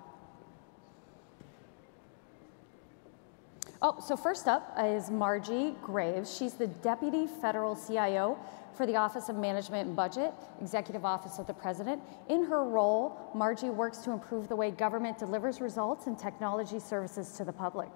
Oh, so first up is Margie Graves. She's the Deputy Federal CIO for the Office of Management and Budget, Executive Office of the President. In her role, Margie works to improve the way government delivers results and technology services to the public.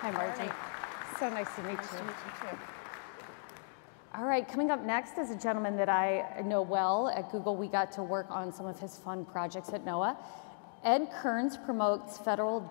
Hi, Margie. So nice to meet Nice you. to meet you too. All right, coming up next is a gentleman that I know well. At Google, we got to work on some of his fun projects at NOAA. Ed Kearns promotes federal,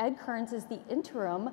Ed Kearns is the interim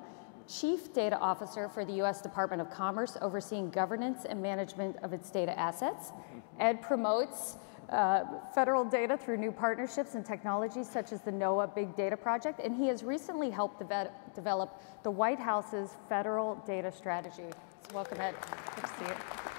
chief data officer for the U.S. Department of Commerce, overseeing governance and management of its data assets. Ed promotes uh, federal data through new partnerships and technologies such as the NOAA Big Data Project, and he has recently helped deve- develop the White House's federal data strategy. So welcome, Ed. Good to see you.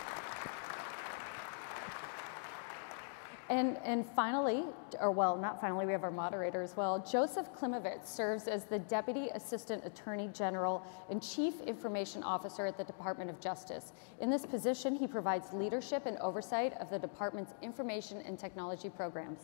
And, and finally, or well, not finally, we have our moderator as well. Joseph Klimavicz serves as the Deputy Assistant Attorney General and Chief Information Officer at the Department of Justice. In this position, he provides leadership and oversight of the department's information and technology programs.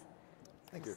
Thank you.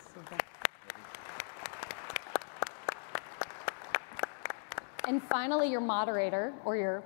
And finally, your moderator, or your,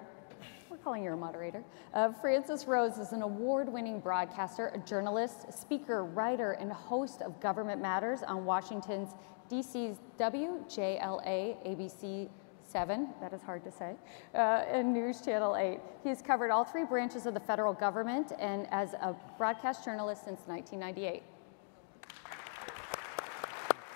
we're calling you a moderator. Uh, Francis Rose is an award-winning broadcaster, a journalist, speaker, writer, and host of Government Matters on Washington's DC's WJLA ABC 7, that is hard to say, uh, and News Channel 8. He has covered all three branches of the federal government and as a broadcast journalist since 1998.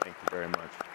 Thank you very much.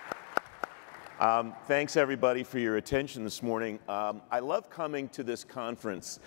Um, thanks, everybody, for your attention this morning. Um, I love coming to this conference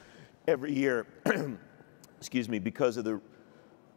every year, excuse me, because of the,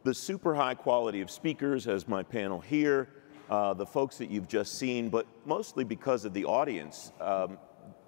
the super high quality of speakers, as my panel here, uh, the folks that you've just seen, but mostly because of the audience. Um,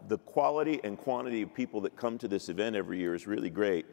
the quality and quantity of people that come to this event every year is really great.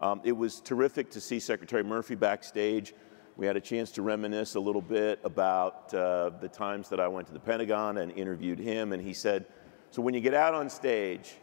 Um, it was terrific to see Secretary Murphy backstage. We had a chance to reminisce a little bit about uh, the times that I went to the Pentagon and interviewed him, and he said, So when you get out on stage,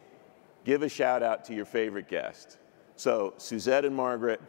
give a shout out to your favorite guest. So, Suzette and Margaret,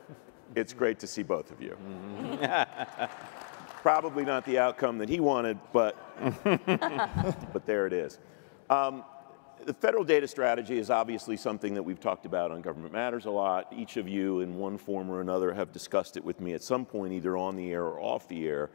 it's great to see both of you. Probably not the outcome that he wanted, but, but there it is. Um, the federal data strategy is obviously something that we've talked about on Government Matters a lot. Each of you, in one form or another, have discussed it with me at some point, either on the air or off the air.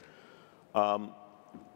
Um,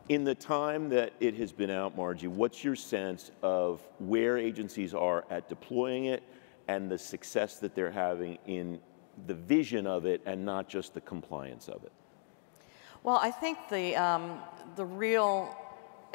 in the time that it has been out, Margie, what's your sense of where agencies are at deploying it and the success that they're having in the vision of it and not just the compliance of it? Well, I think the, um, the real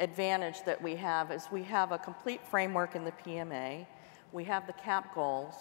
advantage that we have is we have a complete framework in the PMA. We have the CAP goals.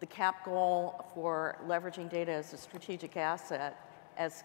The CAP goal for leveraging data as a strategic asset, as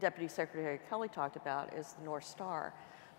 Deputy Secretary Kelley talked about, is the North Star.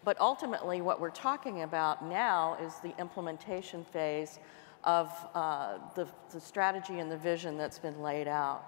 But ultimately, what we're talking about now is the implementation phase of uh, the, the strategy and the vision that's been laid out.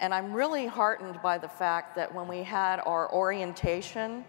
And I'm really heartened by the fact that when we had our orientation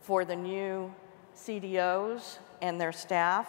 for the new CDOs and their staff.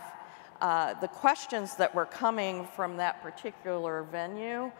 Uh, the questions that were coming from that particular venue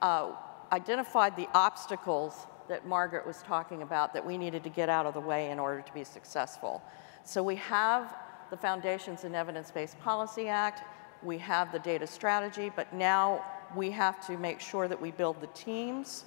uh, identified the obstacles that Margaret was talking about that we needed to get out of the way in order to be successful. So we have the Foundations and Evidence-Based Policy Act, we have the data strategy, but now we have to make sure that we build the teams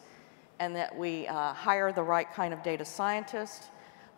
and that we uh, hire the right kind of data scientists.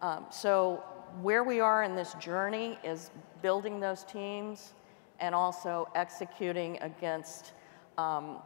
Um, so where we are in this journey is building those teams and also executing against um,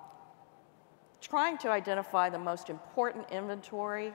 trying to identify the most important inventory,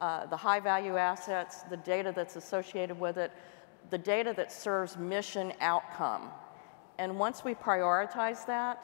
uh, the high value assets, the data that's associated with it, the data that serves mission outcome. And once we prioritize that,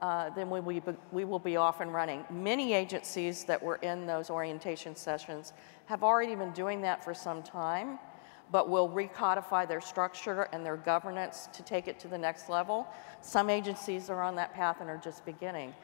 uh, then we, we, we will be off and running. Many agencies that were in those orientation sessions have already been doing that for some time but will recodify their structure and their governance to take it to the next level. Some agencies are on that path and are just beginning.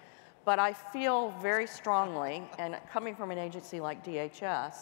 But I feel very strongly, and coming from an agency like DHS,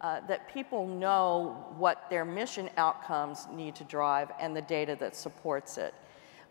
uh, that people know what their mission outcomes need to drive and the data that supports it.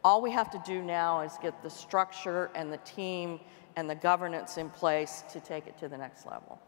All we have to do now is get the structure and the team and the governance in place to take it to the next level.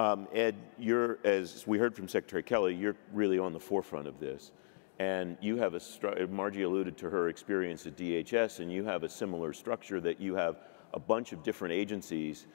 Um, Ed, you're, as we heard from Secretary Kelley, you're really on the forefront of this. And you have a, Margie alluded to her experience at DHS, and you have a similar structure that you have a bunch of different agencies,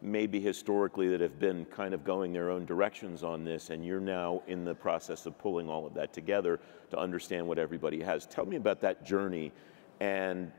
maybe historically, that have been kind of going their own directions on this, and you're now in the process of pulling all of that together to understand what everybody has. Tell me about that journey and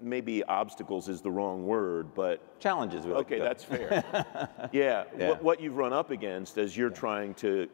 maybe obstacles is the wrong word, but challenges. okay, that's fair. yeah, Yeah. What, what you've run up against as you're trying to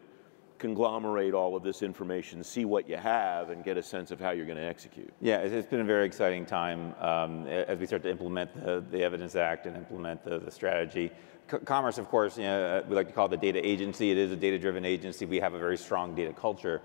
conglomerate all of this information, see what you have, and get a sense of how you're going to execute. Yeah, it's, it's been a very exciting time um, as we start to implement the, the Evidence Act and implement the, the strategy. C- Commerce, of course, you know, uh, we like to call it the data agency. It is a data-driven agency. We have a very strong data culture.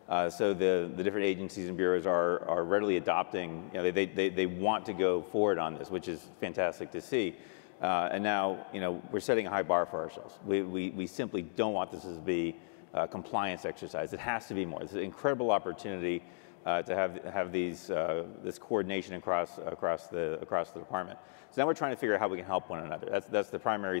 Uh, so the, the different agencies and bureaus are, are readily adopting, you know, they, they, they want to go forward on this, which is fantastic to see. Uh, and now, you know, we're setting a high bar for ourselves. We, we, we simply don't want this to be a compliance exercise. It has to be more. It's an incredible opportunity uh, to have, have these, uh, this coordination across, across, the, across the department. So now we're trying to figure out how we can help one another. That's, that's the primary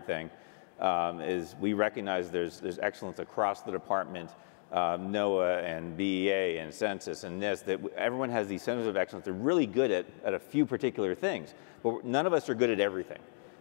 thing, um, is we recognize there's, there's excellence across the department um, NOAA and BEA and Census and NIST, that everyone has these centers of excellence. They're really good at, at a few particular things, but none of us are good at everything.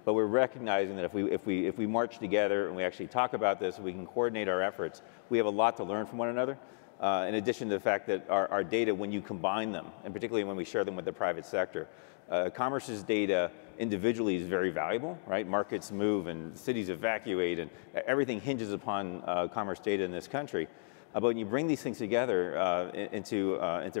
But we're recognizing that if we, if, we, if we march together and we actually talk about this, we can coordinate our efforts, we have a lot to learn from one another. uh, in addition to the fact that our, our data, when you combine them, and particularly when we share them with the private sector, uh, commerce's data individually is very valuable, right? Markets move and cities evacuate, and everything hinges upon uh, commerce data in this country. Uh, but when you bring these things together uh, into, uh, into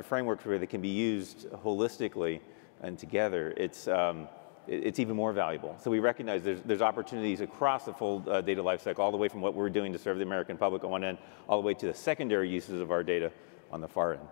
frameworks where they can be used holistically and together, it's, um, it's even more valuable. So we recognize there's, there's opportunities across the full uh, data lifecycle, all the way from what we're doing to serve the American public on one end, all the way to the secondary uses of our data on the far end.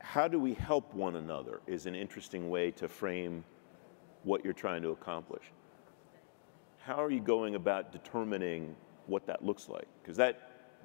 How do we help one another is an interesting way to frame what you're trying to accomplish. How are you going about determining what that looks like? Because that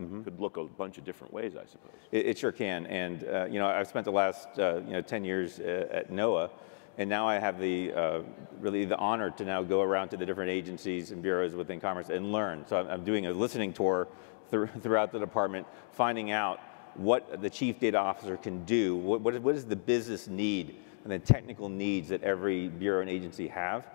mm-hmm. could look a bunch of different ways, I suppose. It, it sure can. And, uh, you know, I've spent the last, uh, you know, 10 years uh, at NOAA and now I have the uh, really the honor to now go around to the different agencies and bureaus within Commerce and learn. So I'm, I'm doing a listening tour th- throughout the department, finding out what the chief data officer can do, what, what is the business need and the technical needs that every bureau and agency have.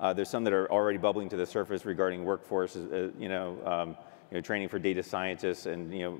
Uh, there's some that are already bubbling to the surface regarding workforce, uh, you, know, um, you know, training for data scientists and you know,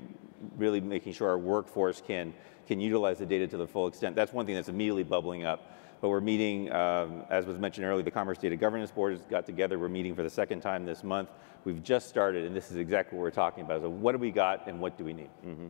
really making sure our workforce can, can utilize the data to the full extent. That's one thing that's immediately bubbling up. But we're meeting, um, as was mentioned earlier, the Commerce Data Governance Board has got together. We're meeting for the second time this month. We've just started, and this is exactly what we're talking about. So what do we got and what do we need? Mm-hmm.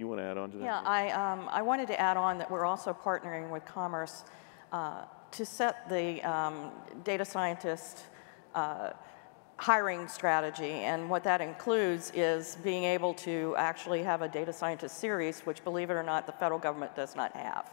You want to add on to that? Yeah, I, um, I wanted to add on that we're also partnering with Commerce uh, to set the um, data scientist uh, hiring strategy. And what that includes is being able to actually have a data scientist series, which, believe it or not, the federal government does not have.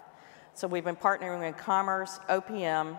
So we've been partnering with Commerce, OPM,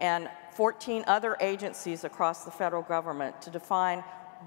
and 14 other agencies across the federal government to define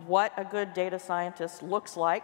what a good data scientist looks like,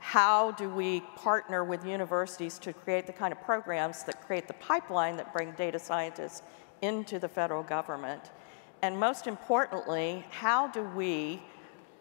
how do we partner with universities to create the kind of programs that create the pipeline that bring data scientists into the federal government, and most importantly, how do we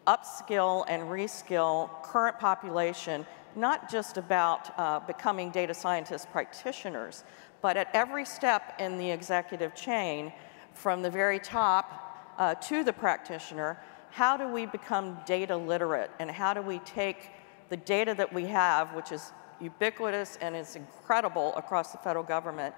upskill and reskill current population, not just about uh, becoming data scientist practitioners, but at every step in the executive chain, from the very top uh, to the practitioner, how do we become data literate? And how do we take the data that we have, which is ubiquitous and is incredible across the federal government,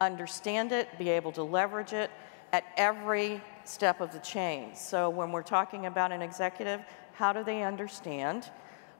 understand it, be able to leverage it at every step of the chain. So when we're talking about an executive, how do they understand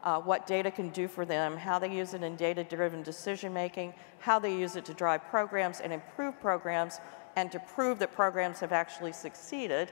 uh, what data can do for them, how they use it in data-driven decision making, how they use it to drive programs and improve programs, and to prove that programs have actually succeeded.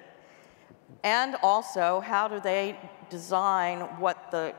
And also, how do they design what the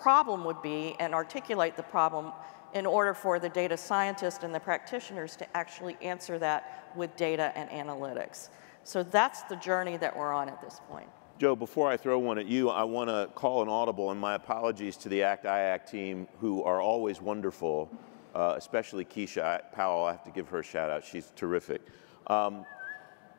problem would be and articulate the problem in order for the data scientists and the practitioners to actually answer that with data and analytics. So that's the journey that we're on at this point. Joe, before I throw one at you, I want to call an audible, and my apologies to the ACT IAC team, who are always wonderful, uh, especially Keisha Powell. I have to give her a shout out. She's terrific. Um,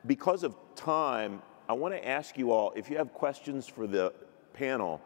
because of time, I want to ask you all if you have questions for the panel,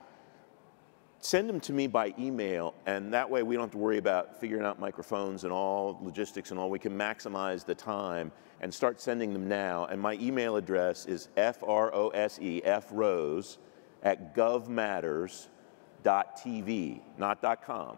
send them to me by email, and that way we don't have to worry about figuring out microphones and all logistics and all. We can maximize the time and start sending them now. And my email address is F-R-O-S-E, F-Rose, at govmatters.tv, not .com,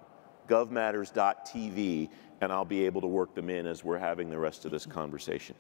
govmatters.tv, and I'll be able to work them in as we're having the rest of this conversation.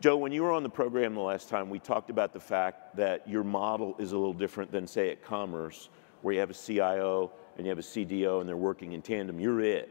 Joe, when you were on the program the last time, we talked about the fact that your model is a little different than, say, at Commerce, where you have a CIO and you have a CDO and they're working in tandem. You're it.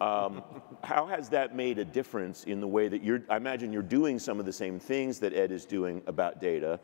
Um, how has that made a difference in the way that you're, I imagine you're doing some of the same things that Ed is doing about data.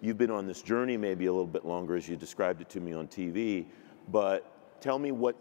You've been on this journey maybe a little bit longer as you described it to me on TV, but tell me what,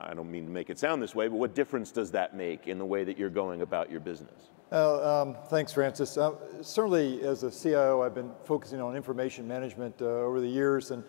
I don't mean to make it sound this way, but what difference does that make in the way that you're going about your business? Uh, um, thanks, Francis. Uh, certainly, as a CIO, I've been focusing on information management uh, over the years, and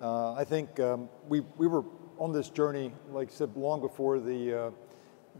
uh, I think um, we, we were on this journey, like I said, long before the, uh,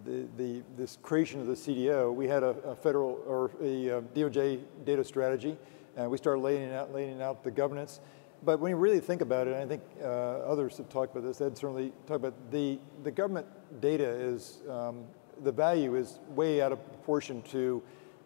the, the, this creation of the CDO, we had a, a federal or a uh, DOJ data strategy, and we started laying out, laying out the governance. But when you really think about it, and I think uh, others have talked about this, Ed certainly talked about the, the government data is, um, the value is way out of proportion to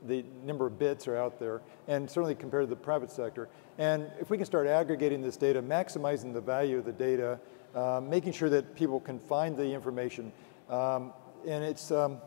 the number of bits are out there, and certainly compared to the private sector. And if we can start aggregating this data, maximizing the value of the data, uh, making sure that people can find the information. Um, and it's, um,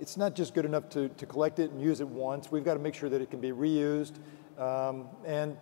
it's not just good enough to, to collect it and use it once. We've got to make sure that it can be reused. Um, and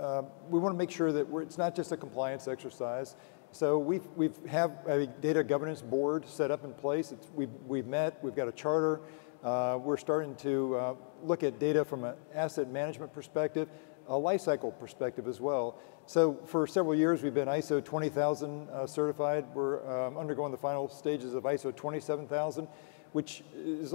uh, we want to make sure that it's not just a compliance exercise. So we've, we've have a data governance board set up in place. It's, we've, we've met, we've got a charter. Uh, we're starting to uh, look at data from an asset management perspective, a lifecycle perspective as well. So for several years, we've been ISO 20000 uh, certified. We're um, undergoing the final stages of ISO 27000, which is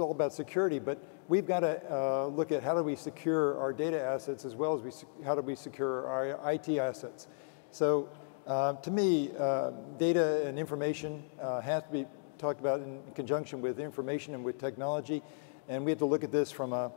all about security, but we've got to uh, look at how do we secure our data assets as well as we, how do we secure our IT assets. So uh, to me, uh, data and information uh, have to be talked about in conjunction with information and with technology. And we have to look at this from a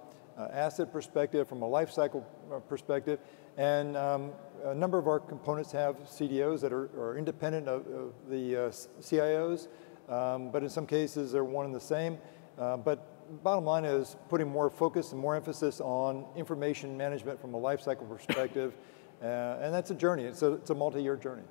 asset perspective, from a life cycle uh, perspective. And um, a number of our components have CDOs that are, are independent of, of the uh, CIOs, um, but in some cases they're one and the same. Uh, but bottom line is putting more focus and more emphasis on information management from a life cycle perspective. Uh, and that's a journey. It's a, it's a multi-year journey.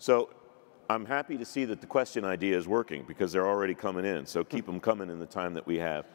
So I'm happy to see that the question idea is working because they're already coming in. So keep them coming in the time that we have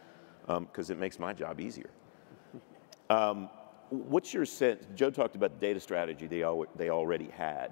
because um, it makes my job easier. Um, what's your sense? Joe talked about the data strategy they, al they already had.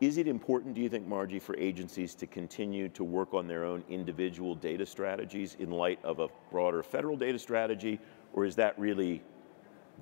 Is it important, do you think, Margie, for agencies to continue to work on their own individual data strategies in light of a broader federal data strategy, or is that really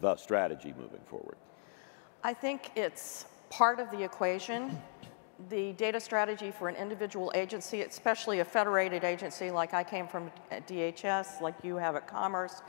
the strategy moving forward? I think it's part of the equation. The data strategy for an individual agency, especially a federated agency like I came from DHS, like you have at Commerce,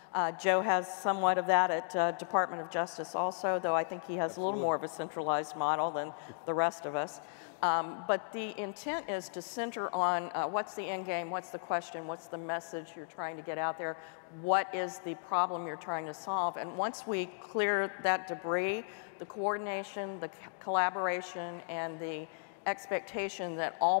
uh, Joe has somewhat of that at uh, Department of Justice also, though I think he has Absolutely. a little more of a centralized model than the rest of us. Um, but the intent is to center on uh, what's the end game, what's the question, what's the message you're trying to get out there, what is the problem you're trying to solve. And once we clear that debris, the coordination, the collaboration, and the expectation that all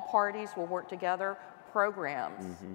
parties will work together, programs, mm-hmm.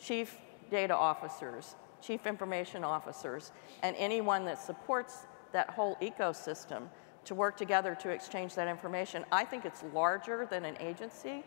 chief data officers, chief information officers, and anyone that supports that whole ecosystem to work together to exchange that information. I think it's larger than an agency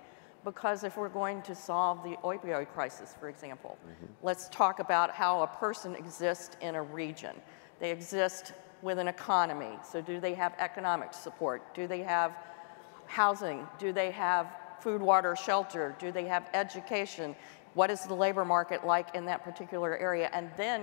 because if we're going to solve the opioid crisis, for example, mm-hmm. let's talk about how a person exists in a region. They exist with an economy. So, do they have economic support? Do they have housing? Do they have food, water, shelter? Do they have education? What is the labor market like in that particular area? And then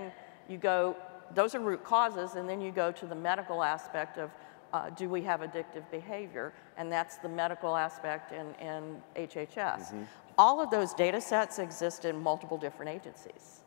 you go, those are root causes, and then you go to the medical aspect of uh, do we have addictive behavior? And that's the medical aspect in, in HHS. Mm-hmm. All of those data sets exist in multiple different agencies.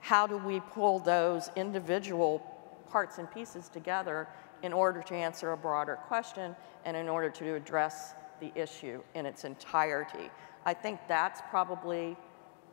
How do we pull those individual parts and pieces together in order to answer a broader question and in order to address the issue in its entirety? I think that's probably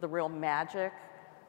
the real magic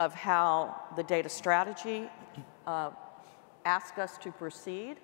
of how the data strategy uh, asks us to proceed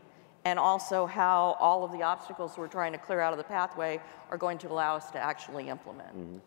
and also how all of the obstacles we're trying to clear out of the pathway are going to allow us to actually implement. Mm-hmm.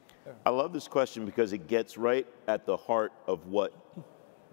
I love this question because it gets right at the heart of what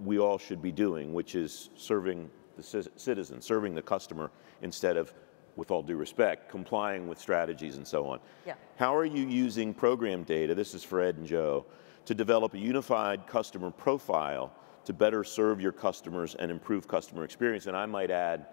we all should be doing, which is serving the citizen, serving the customer instead of, with all due respect, complying with strategies and so on. Yeah. How are you using program data? This is for Ed and Joe to develop a unified customer profile to better serve your customers and improve customer experience. And I might add,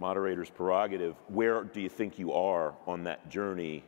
moderator's prerogative, where do you think you are on that journey?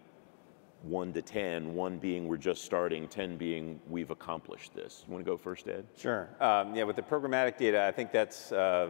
One to 10, one being we're just starting, 10 being we've accomplished this. You want to go first, Ed? Sure. Um, yeah, with the programmatic data, I think that's uh,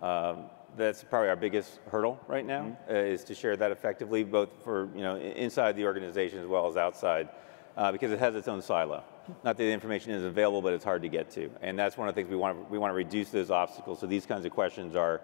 uh, that's probably our biggest hurdle right now mm-hmm. uh, is to share that effectively, both for you know inside the organization as well as outside, uh, because it has its own silo. Not that the information is available, but it's hard to get to. And that's one of the things we want to, we want to reduce those obstacles so these kinds of questions are,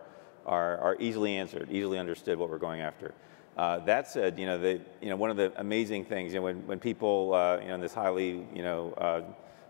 are, are easily answered, easily understood what we're going after. Uh, that said, you know, the, you know, one of the amazing things, you know, when, when people, uh, you know, in this highly, you know, uh,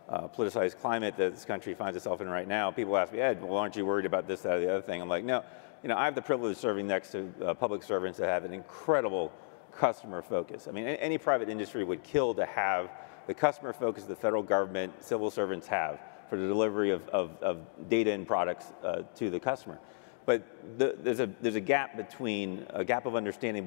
uh politicized climate that this country finds itself in right now, people ask me, Ed, well, aren't you worried about this, that, or the other thing? I'm like, no, you know, I have the privilege of serving next to uh, public servants that have an incredible customer focus. I mean, any private industry would kill to have the customer focus the federal government, civil servants have for the delivery of, of, of data and products uh, to the customer. But the, there's, a, there's a gap between, a gap of understanding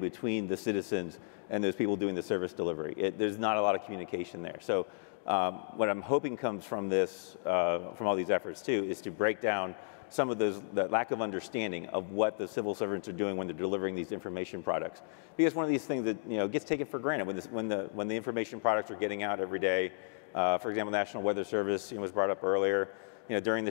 between the citizens and those people doing the service delivery. It, there's not a lot of communication there. So um, what I'm hoping comes from this, uh, from all these efforts too, is to break down some of those, that lack of understanding of what the civil servants are doing when they're delivering these information products. Because one of these things that you know gets taken for granted when, this, when, the, when the information products are getting out every day. Uh, for example, National Weather Service you know, was brought up earlier. You know, during the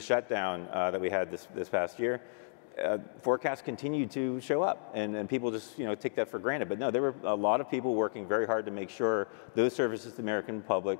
shutdown uh, that we had this, this past year, uh, forecasts continued to show up, and, and people just you know take that for granted. But no, there were a lot of people working very hard to make sure those services to the American public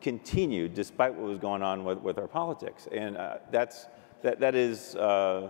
continued despite what was going on with, with our politics, and uh, that's that that is. Uh,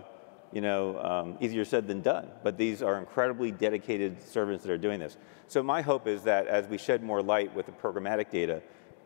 you know, um, easier said than done, but these are incredibly dedicated servants that are doing this. So my hope is that as we shed more light with the programmatic data,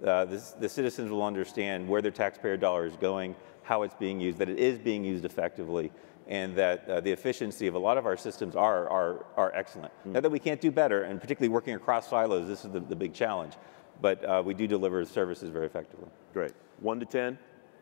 uh, this, the citizens will understand where their taxpayer dollar is going, how it's being used, that it is being used effectively, and that uh, the efficiency of a lot of our systems are, are, are excellent. Mm. Not that we can't do better, and particularly working across silos, this is the, the big challenge. But uh, we do deliver services very effectively. Great. One to 10,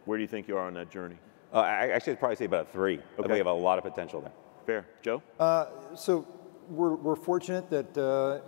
where do you think you are on that journey? Uh, I actually I'd probably say about a three. Okay. we have a lot of potential there. Fair. Joe? Uh, so we're, we're fortunate that uh,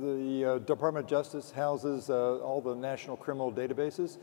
the uh, Department of Justice houses uh, all the national criminal databases.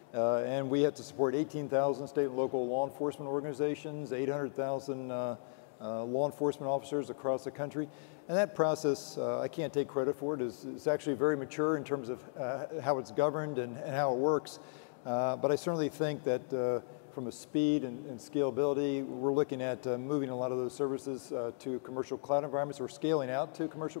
Uh, and we have to support 18,000 state and local law enforcement organizations, 800,000 uh, uh, law enforcement officers across the country. And that process, uh, I can't take credit for it, is, is actually very mature in terms of uh, how it's governed and, and, how it works. Uh, but I certainly think that from a speed and, and, scalability, we're looking at moving a lot of those services to commercial cloud environments or scaling out to commercial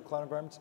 cloud environments.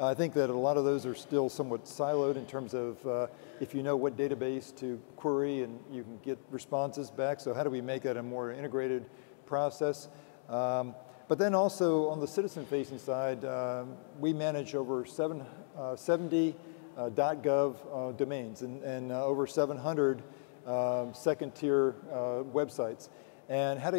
I think that a lot of those are still somewhat siloed in terms of uh, if you know what database to query and you can get responses back. So how do we make that a more integrated process? Um, but then also on the citizen-facing side, um, we manage over seven, uh, 70 uh, .gov uh, domains and, and uh, over 700 um, second-tier uh, websites. And how do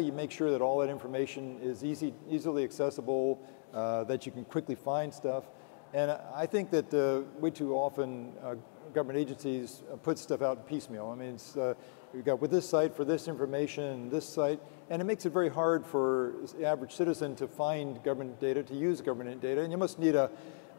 you make sure that all that information is easy, easily accessible, that you can quickly find stuff? And I think that uh, way too often uh, government agencies uh, put stuff out piecemeal. I mean, it's, uh, we've got with this site for this information, this site, and it makes it very hard for the average citizen to find government data, to use government data, and you must need a,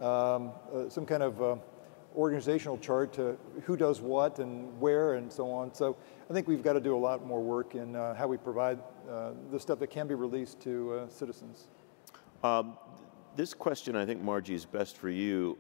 um, uh, some kind of uh, organizational chart to who does what and where and so on. So I think we've got to do a lot more work in how we provide the stuff that can be released to citizens. Um, this question, I think, Margie, is best for you.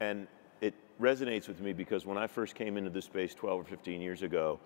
And it resonates with me because when I first came into this space 12 or 15 years ago,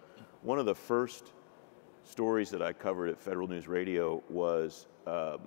one of the first stories that I covered at Federal News Radio was um,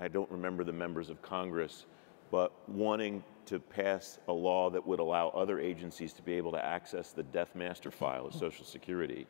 I don't remember the members of Congress, but wanting to pass a law that would allow other agencies to be able to access the death master file of Social Security.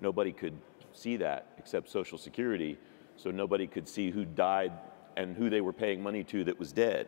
Nobody could see that except Social Security, so nobody could see who died and who they were paying money to that was dead.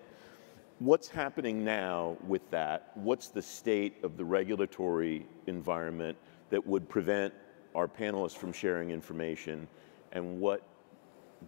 What's happening now with that? What's the state of the regulatory environment that would prevent our panelists from sharing information? And what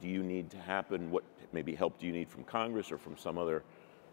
do you need to happen? What maybe help do you need from Congress or from some other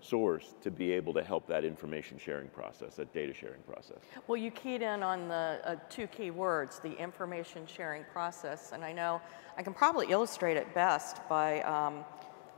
source to be able to help that information sharing process, that data sharing process? Well, you keyed in on the uh, two key words, the information sharing process. And I know I can probably illustrate it best by um,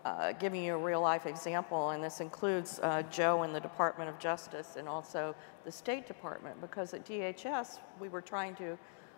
uh, giving you a real life example, and this includes uh, Joe in the Department of Justice and also the State Department, because at DHS we were trying to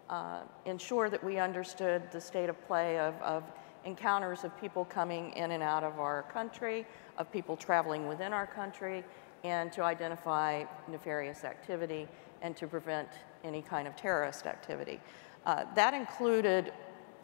uh, ensure that we understood the state of play of, of, encounters of people coming in and out of our country, of people traveling within our country, and to identify nefarious activity and to prevent any kind of terrorist activity. Uh, that included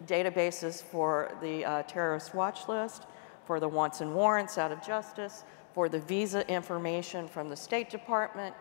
databases for the uh, terrorist watch list, for the wants and warrants out of justice, for the visa information from the State Department.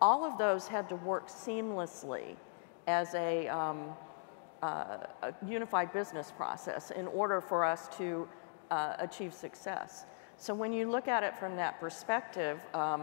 All of those had to work seamlessly as a, um, a unified business process in order for us to uh, achieve success. So when you look at it from that perspective, um,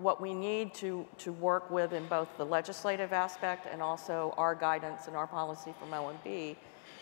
what we need to, to work with in both the legislative aspect and also our guidance and our policy from OMB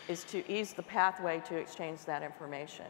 is to ease the pathway to exchange that information.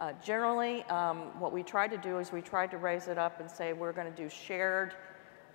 Uh, generally, um, what we tried to do is we tried to raise it up and say we're going to do shared,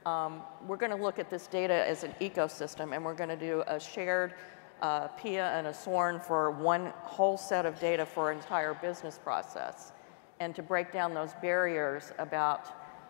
um, we're going to look at this data as an ecosystem and we're going to do a shared uh, PIA and a for one whole set of data for an entire business process, and to break down those barriers about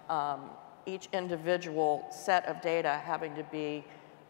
um, each individual set of data having to be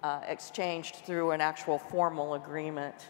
uh, exchanged through an actual formal agreement.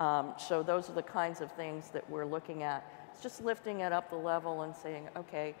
Um, so those are the kinds of things that we're looking at. It's just lifting it up the level and saying, okay,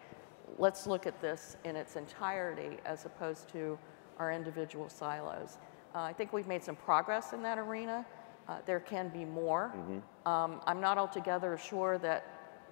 let's look at this in its entirety as opposed to our individual silos. Uh, I think we've made some progress in that arena. Uh, there can be more. Um, I'm not altogether sure that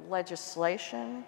legislation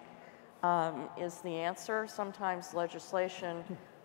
um, is the answer. Sometimes legislation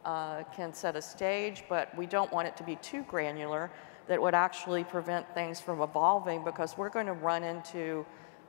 uh, can set a stage, but we don't want it to be too granular that would actually prevent things from evolving because we're going to run into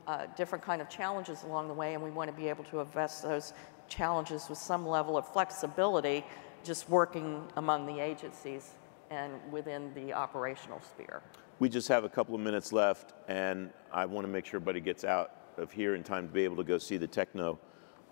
uh, different kind of challenges along the way and we want to be able to address those challenges with some level of flexibility just working among the agencies and within the operational sphere. We just have a couple of minutes left, and I want to make sure everybody gets out of here in time to be able to go see the techno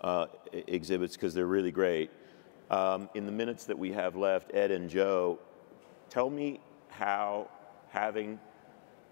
uh, exhibits because they're really great. Um, in the minutes that we have left, Ed and Joe, tell me how having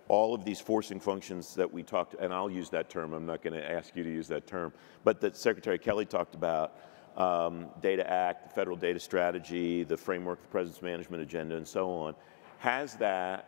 all of these forcing functions that we talked, and I'll use that term, I'm not going to ask you to use that term, but that Secretary Kelley talked about, um, Data Act, the Federal Data Strategy, the Framework for President's Management Agenda, and so on. Has that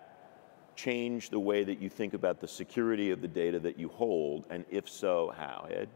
changed the way that you think about the security of the data that you hold, and if so, how, Ed?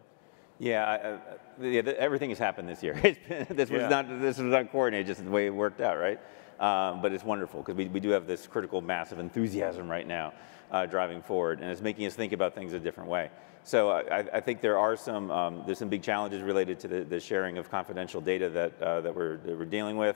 Yeah, I- I- yeah th- everything has happened this year. Been- this was Yeah. not this was not coordinated, just the way it worked out, right? Um, but it's wonderful because we, we do have this critical mass of enthusiasm right now uh, driving forward, and it's making us think about things a different way. So I, I- think there are some um, there's some big challenges related to the, the sharing of confidential data that uh, that we're that we're dealing with.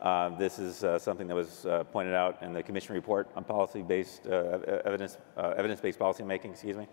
Uh, this is uh, something that was uh, pointed out in the commission report on policy-based uh, evidence uh, evidence-based policymaking. Excuse me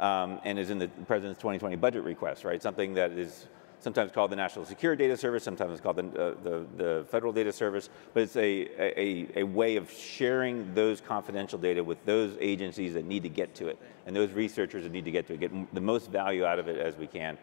um, and is in the president's 2020 budget request, right? Something that is sometimes called the National Secure Data Service, sometimes it's called the, uh, the, the Federal Data Service, but it's a, a, a way of sharing those confidential data with those agencies that need to get to it and those researchers that need to get to it, get the most value out of it as we can.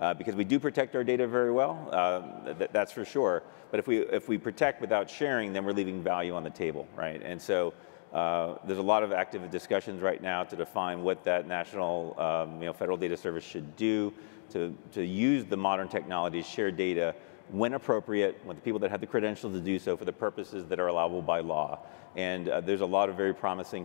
Uh, because we do protect our data very well, uh, th- that's for sure. But if we, if we protect without sharing, then we're leaving value on the table, right? And so uh, there's a lot of active discussions right now to define what that national, um, you know, federal data service should do to, to use the modern technologies, share data when appropriate, with the people that have the credentials to do so for the purposes that are allowable by law. And uh, there's a lot of very promising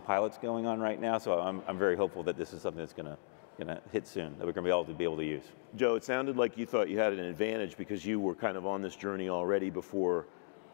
pilots going on right now, so I'm, I'm very hopeful that this is something that's gonna, gonna hit soon, that we're gonna be able to be able to use. Joe, it sounded like you thought you had an advantage because you were kind of on this journey already before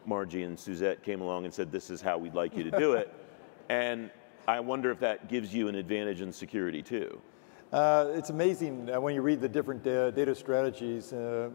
Margie and Suzette came along and said, This is how we'd like you to do it. and I wonder if that gives you an advantage in security too. Uh, it's amazing uh, when you read the different uh, data strategies, uh,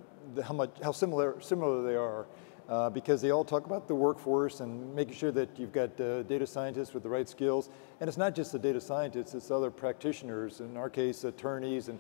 how much how similar similar they are, uh, because they all talk about the workforce and making sure that you've got uh, data scientists with the right skills. And it's not just the data scientists; it's other practitioners. In our case, attorneys and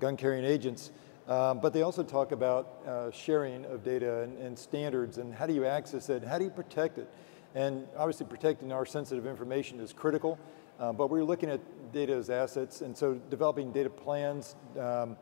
gun carrying agents. Um, but they also talk about uh, sharing of data and, and standards and how do you access it, how do you protect it. And obviously, protecting our sensitive information is critical. Uh, but we're looking at data as assets, and so developing data plans, um,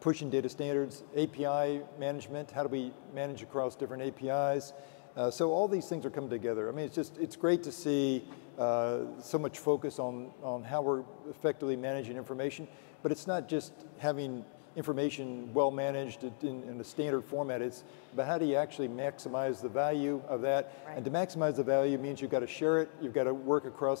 pushing data standards, API management. How do we manage across different APIs? Uh, so all these things are coming together. I mean, it's just it's great to see uh, so much focus on on how we're effectively managing information. But it's not just having information well managed in, in a standard format. It's about how do you actually maximize the value of that. And to maximize the value means you've got to share it, you've got to work across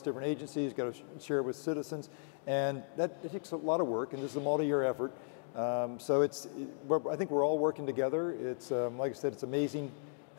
different agencies, you've got to sh- share it with citizens. And that it takes a lot of work, and this is a multi year effort. Um, so it's, it, I think we're all working together. It's, um, like I said, it's amazing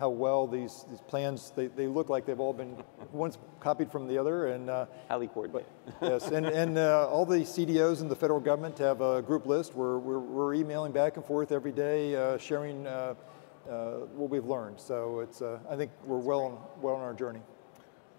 how well these, these plans, they, they look like they've all been, one's copied from the other. and uh, Highly coordinated. Yes, and, and uh, all the CDOs in the federal government have a group list. We're, we're, we're emailing back and forth every day, uh, sharing uh, uh, what we've learned. So it's, uh, I think we're well on, well on our journey.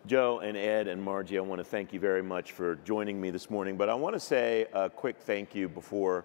Joe and Ed and Margie, I want to thank you very much for joining me this morning. But I want to say a quick thank you before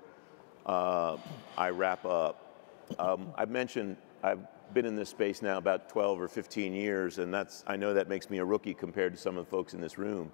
uh, I wrap up. Um, I've mentioned I've been in this space now about 12 or 15 years, and that's I know that makes me a rookie compared to some of the folks in this room.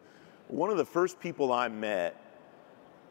One of the first people I met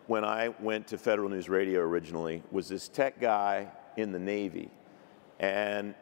when I went to Federal News Radio originally was this tech guy in the Navy. And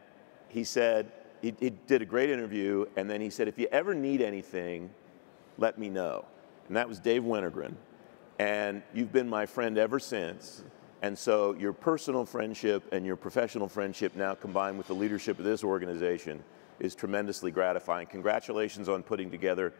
he said, he, he did a great interview, and then he said, if you ever need anything, let me know. And that was Dave Wennergren. And you've been my friend ever since. And so your personal friendship and your professional friendship now combined with the leadership of this organization is tremendously gratifying. Congratulations on putting together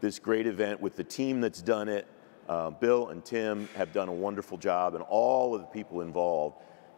this great event with the team that's done it. Uh, Bill and Tim have done a wonderful job and all of the people involved.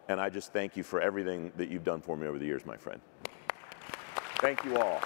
And I just thank you for everything that you've done for me over the years, my friend. Thank you all.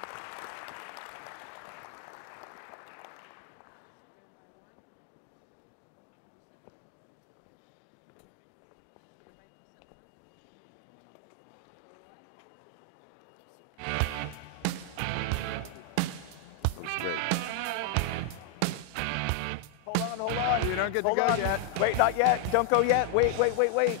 Don't get Hold to go on. yet. Wait, not yet. Don't go yet. Wait, wait, wait, wait.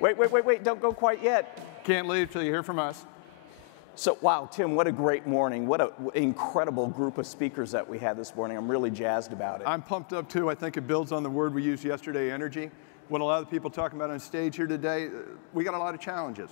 Wait, wait, wait, wait. Don't go quite yet. Can't leave till you hear from us. So, wow, Tim, what a great morning. What an incredible group of speakers that we had this morning. I'm really jazzed about it. I'm pumped up too. I think it builds on the word we used yesterday, energy. What a lot of the people talking about on stage here today, uh, we got a lot of challenges.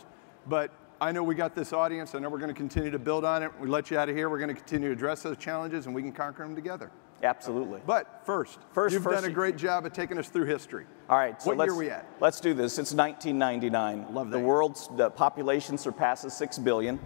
But I know we got this audience. I know we're going to continue to build on it. We let you out of here. We're going to continue to address those challenges and we can conquer them together. Absolutely. But first, First- you've first done a great job of taking us through history. All right, so what let's, year are we at? Let's do this. It's 1999. Love that. The world's the population surpasses 6 billion.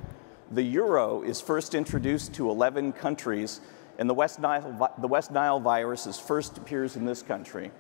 The euro is first introduced to 11 countries, and the West Nile, the West Nile virus is first appears in this country.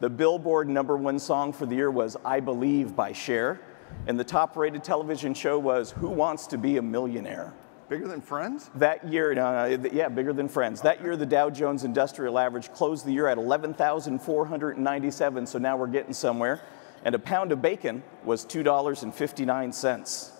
The Billboard number one song for the year was I Believe by Cher, and the top rated television show was Who Wants to Be a Millionaire? Bigger than Friends? That year, no, no, yeah, bigger than Friends. That year, the Dow Jones Industrial Average closed the year at 11,497, so now we're getting somewhere. And a pound of bacon was $2.59.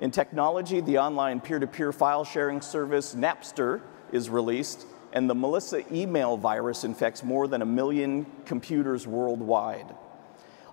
In technology, the online peer to peer file sharing service Napster is released, and the Melissa email virus infects more than a million computers worldwide.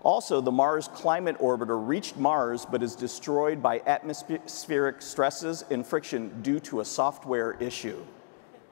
Also, the Mars Climate Orbiter reached Mars but is destroyed by atmospheric stresses and friction due to a software issue.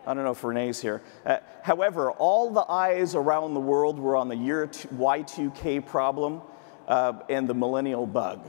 I don't know if Renee's here. Uh, however, all the eyes around the world were on the year t- Y2K problem uh, and the millennial bug.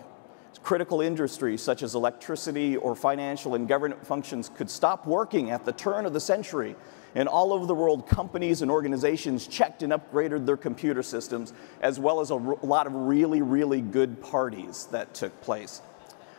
Critical industries such as electricity or financial and government functions could stop working at the turn of the century. And all over the world, companies and organizations checked and upgraded their computer systems, as well as a lot of really, really good parties that took place.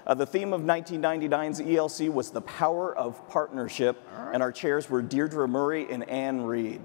Uh, the theme of 1999's ELC was the power of partnership, and our chairs were Deirdre Murray and Anne Reed.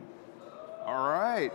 All right.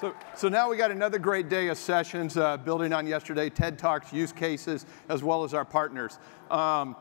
So, so now we got another great day of sessions uh, building on yesterday, TED Talks, use cases, as well as our partners. Um,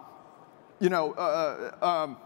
you know, uh, um,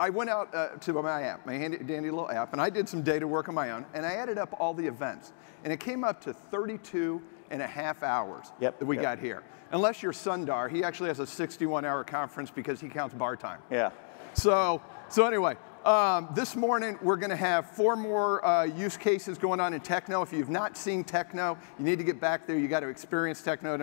I went out uh, to my app, my handy dandy little app, and I did some data work on my own, and I added up all the events, and it came up to 32 and a half hours that we yep. got here. Unless you're Sundar, he actually has a 61-hour conference because he counts bar time. Yeah. So, so anyway, um, this morning we're going to have four more uh, use cases going on in Techno. If you've not seen Techno, you need to get back there. You got to experience Techno to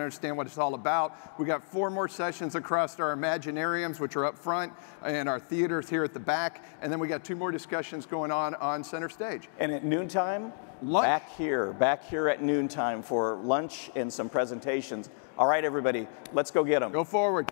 understand what it's all about. We've got four more sessions across our Imaginariums, which are up front, and our theaters here at the back, and then we got two more discussions going on on center stage. And at noontime, back here, back here at noontime for lunch and some presentations. All right, everybody, let's go get them. Go forward.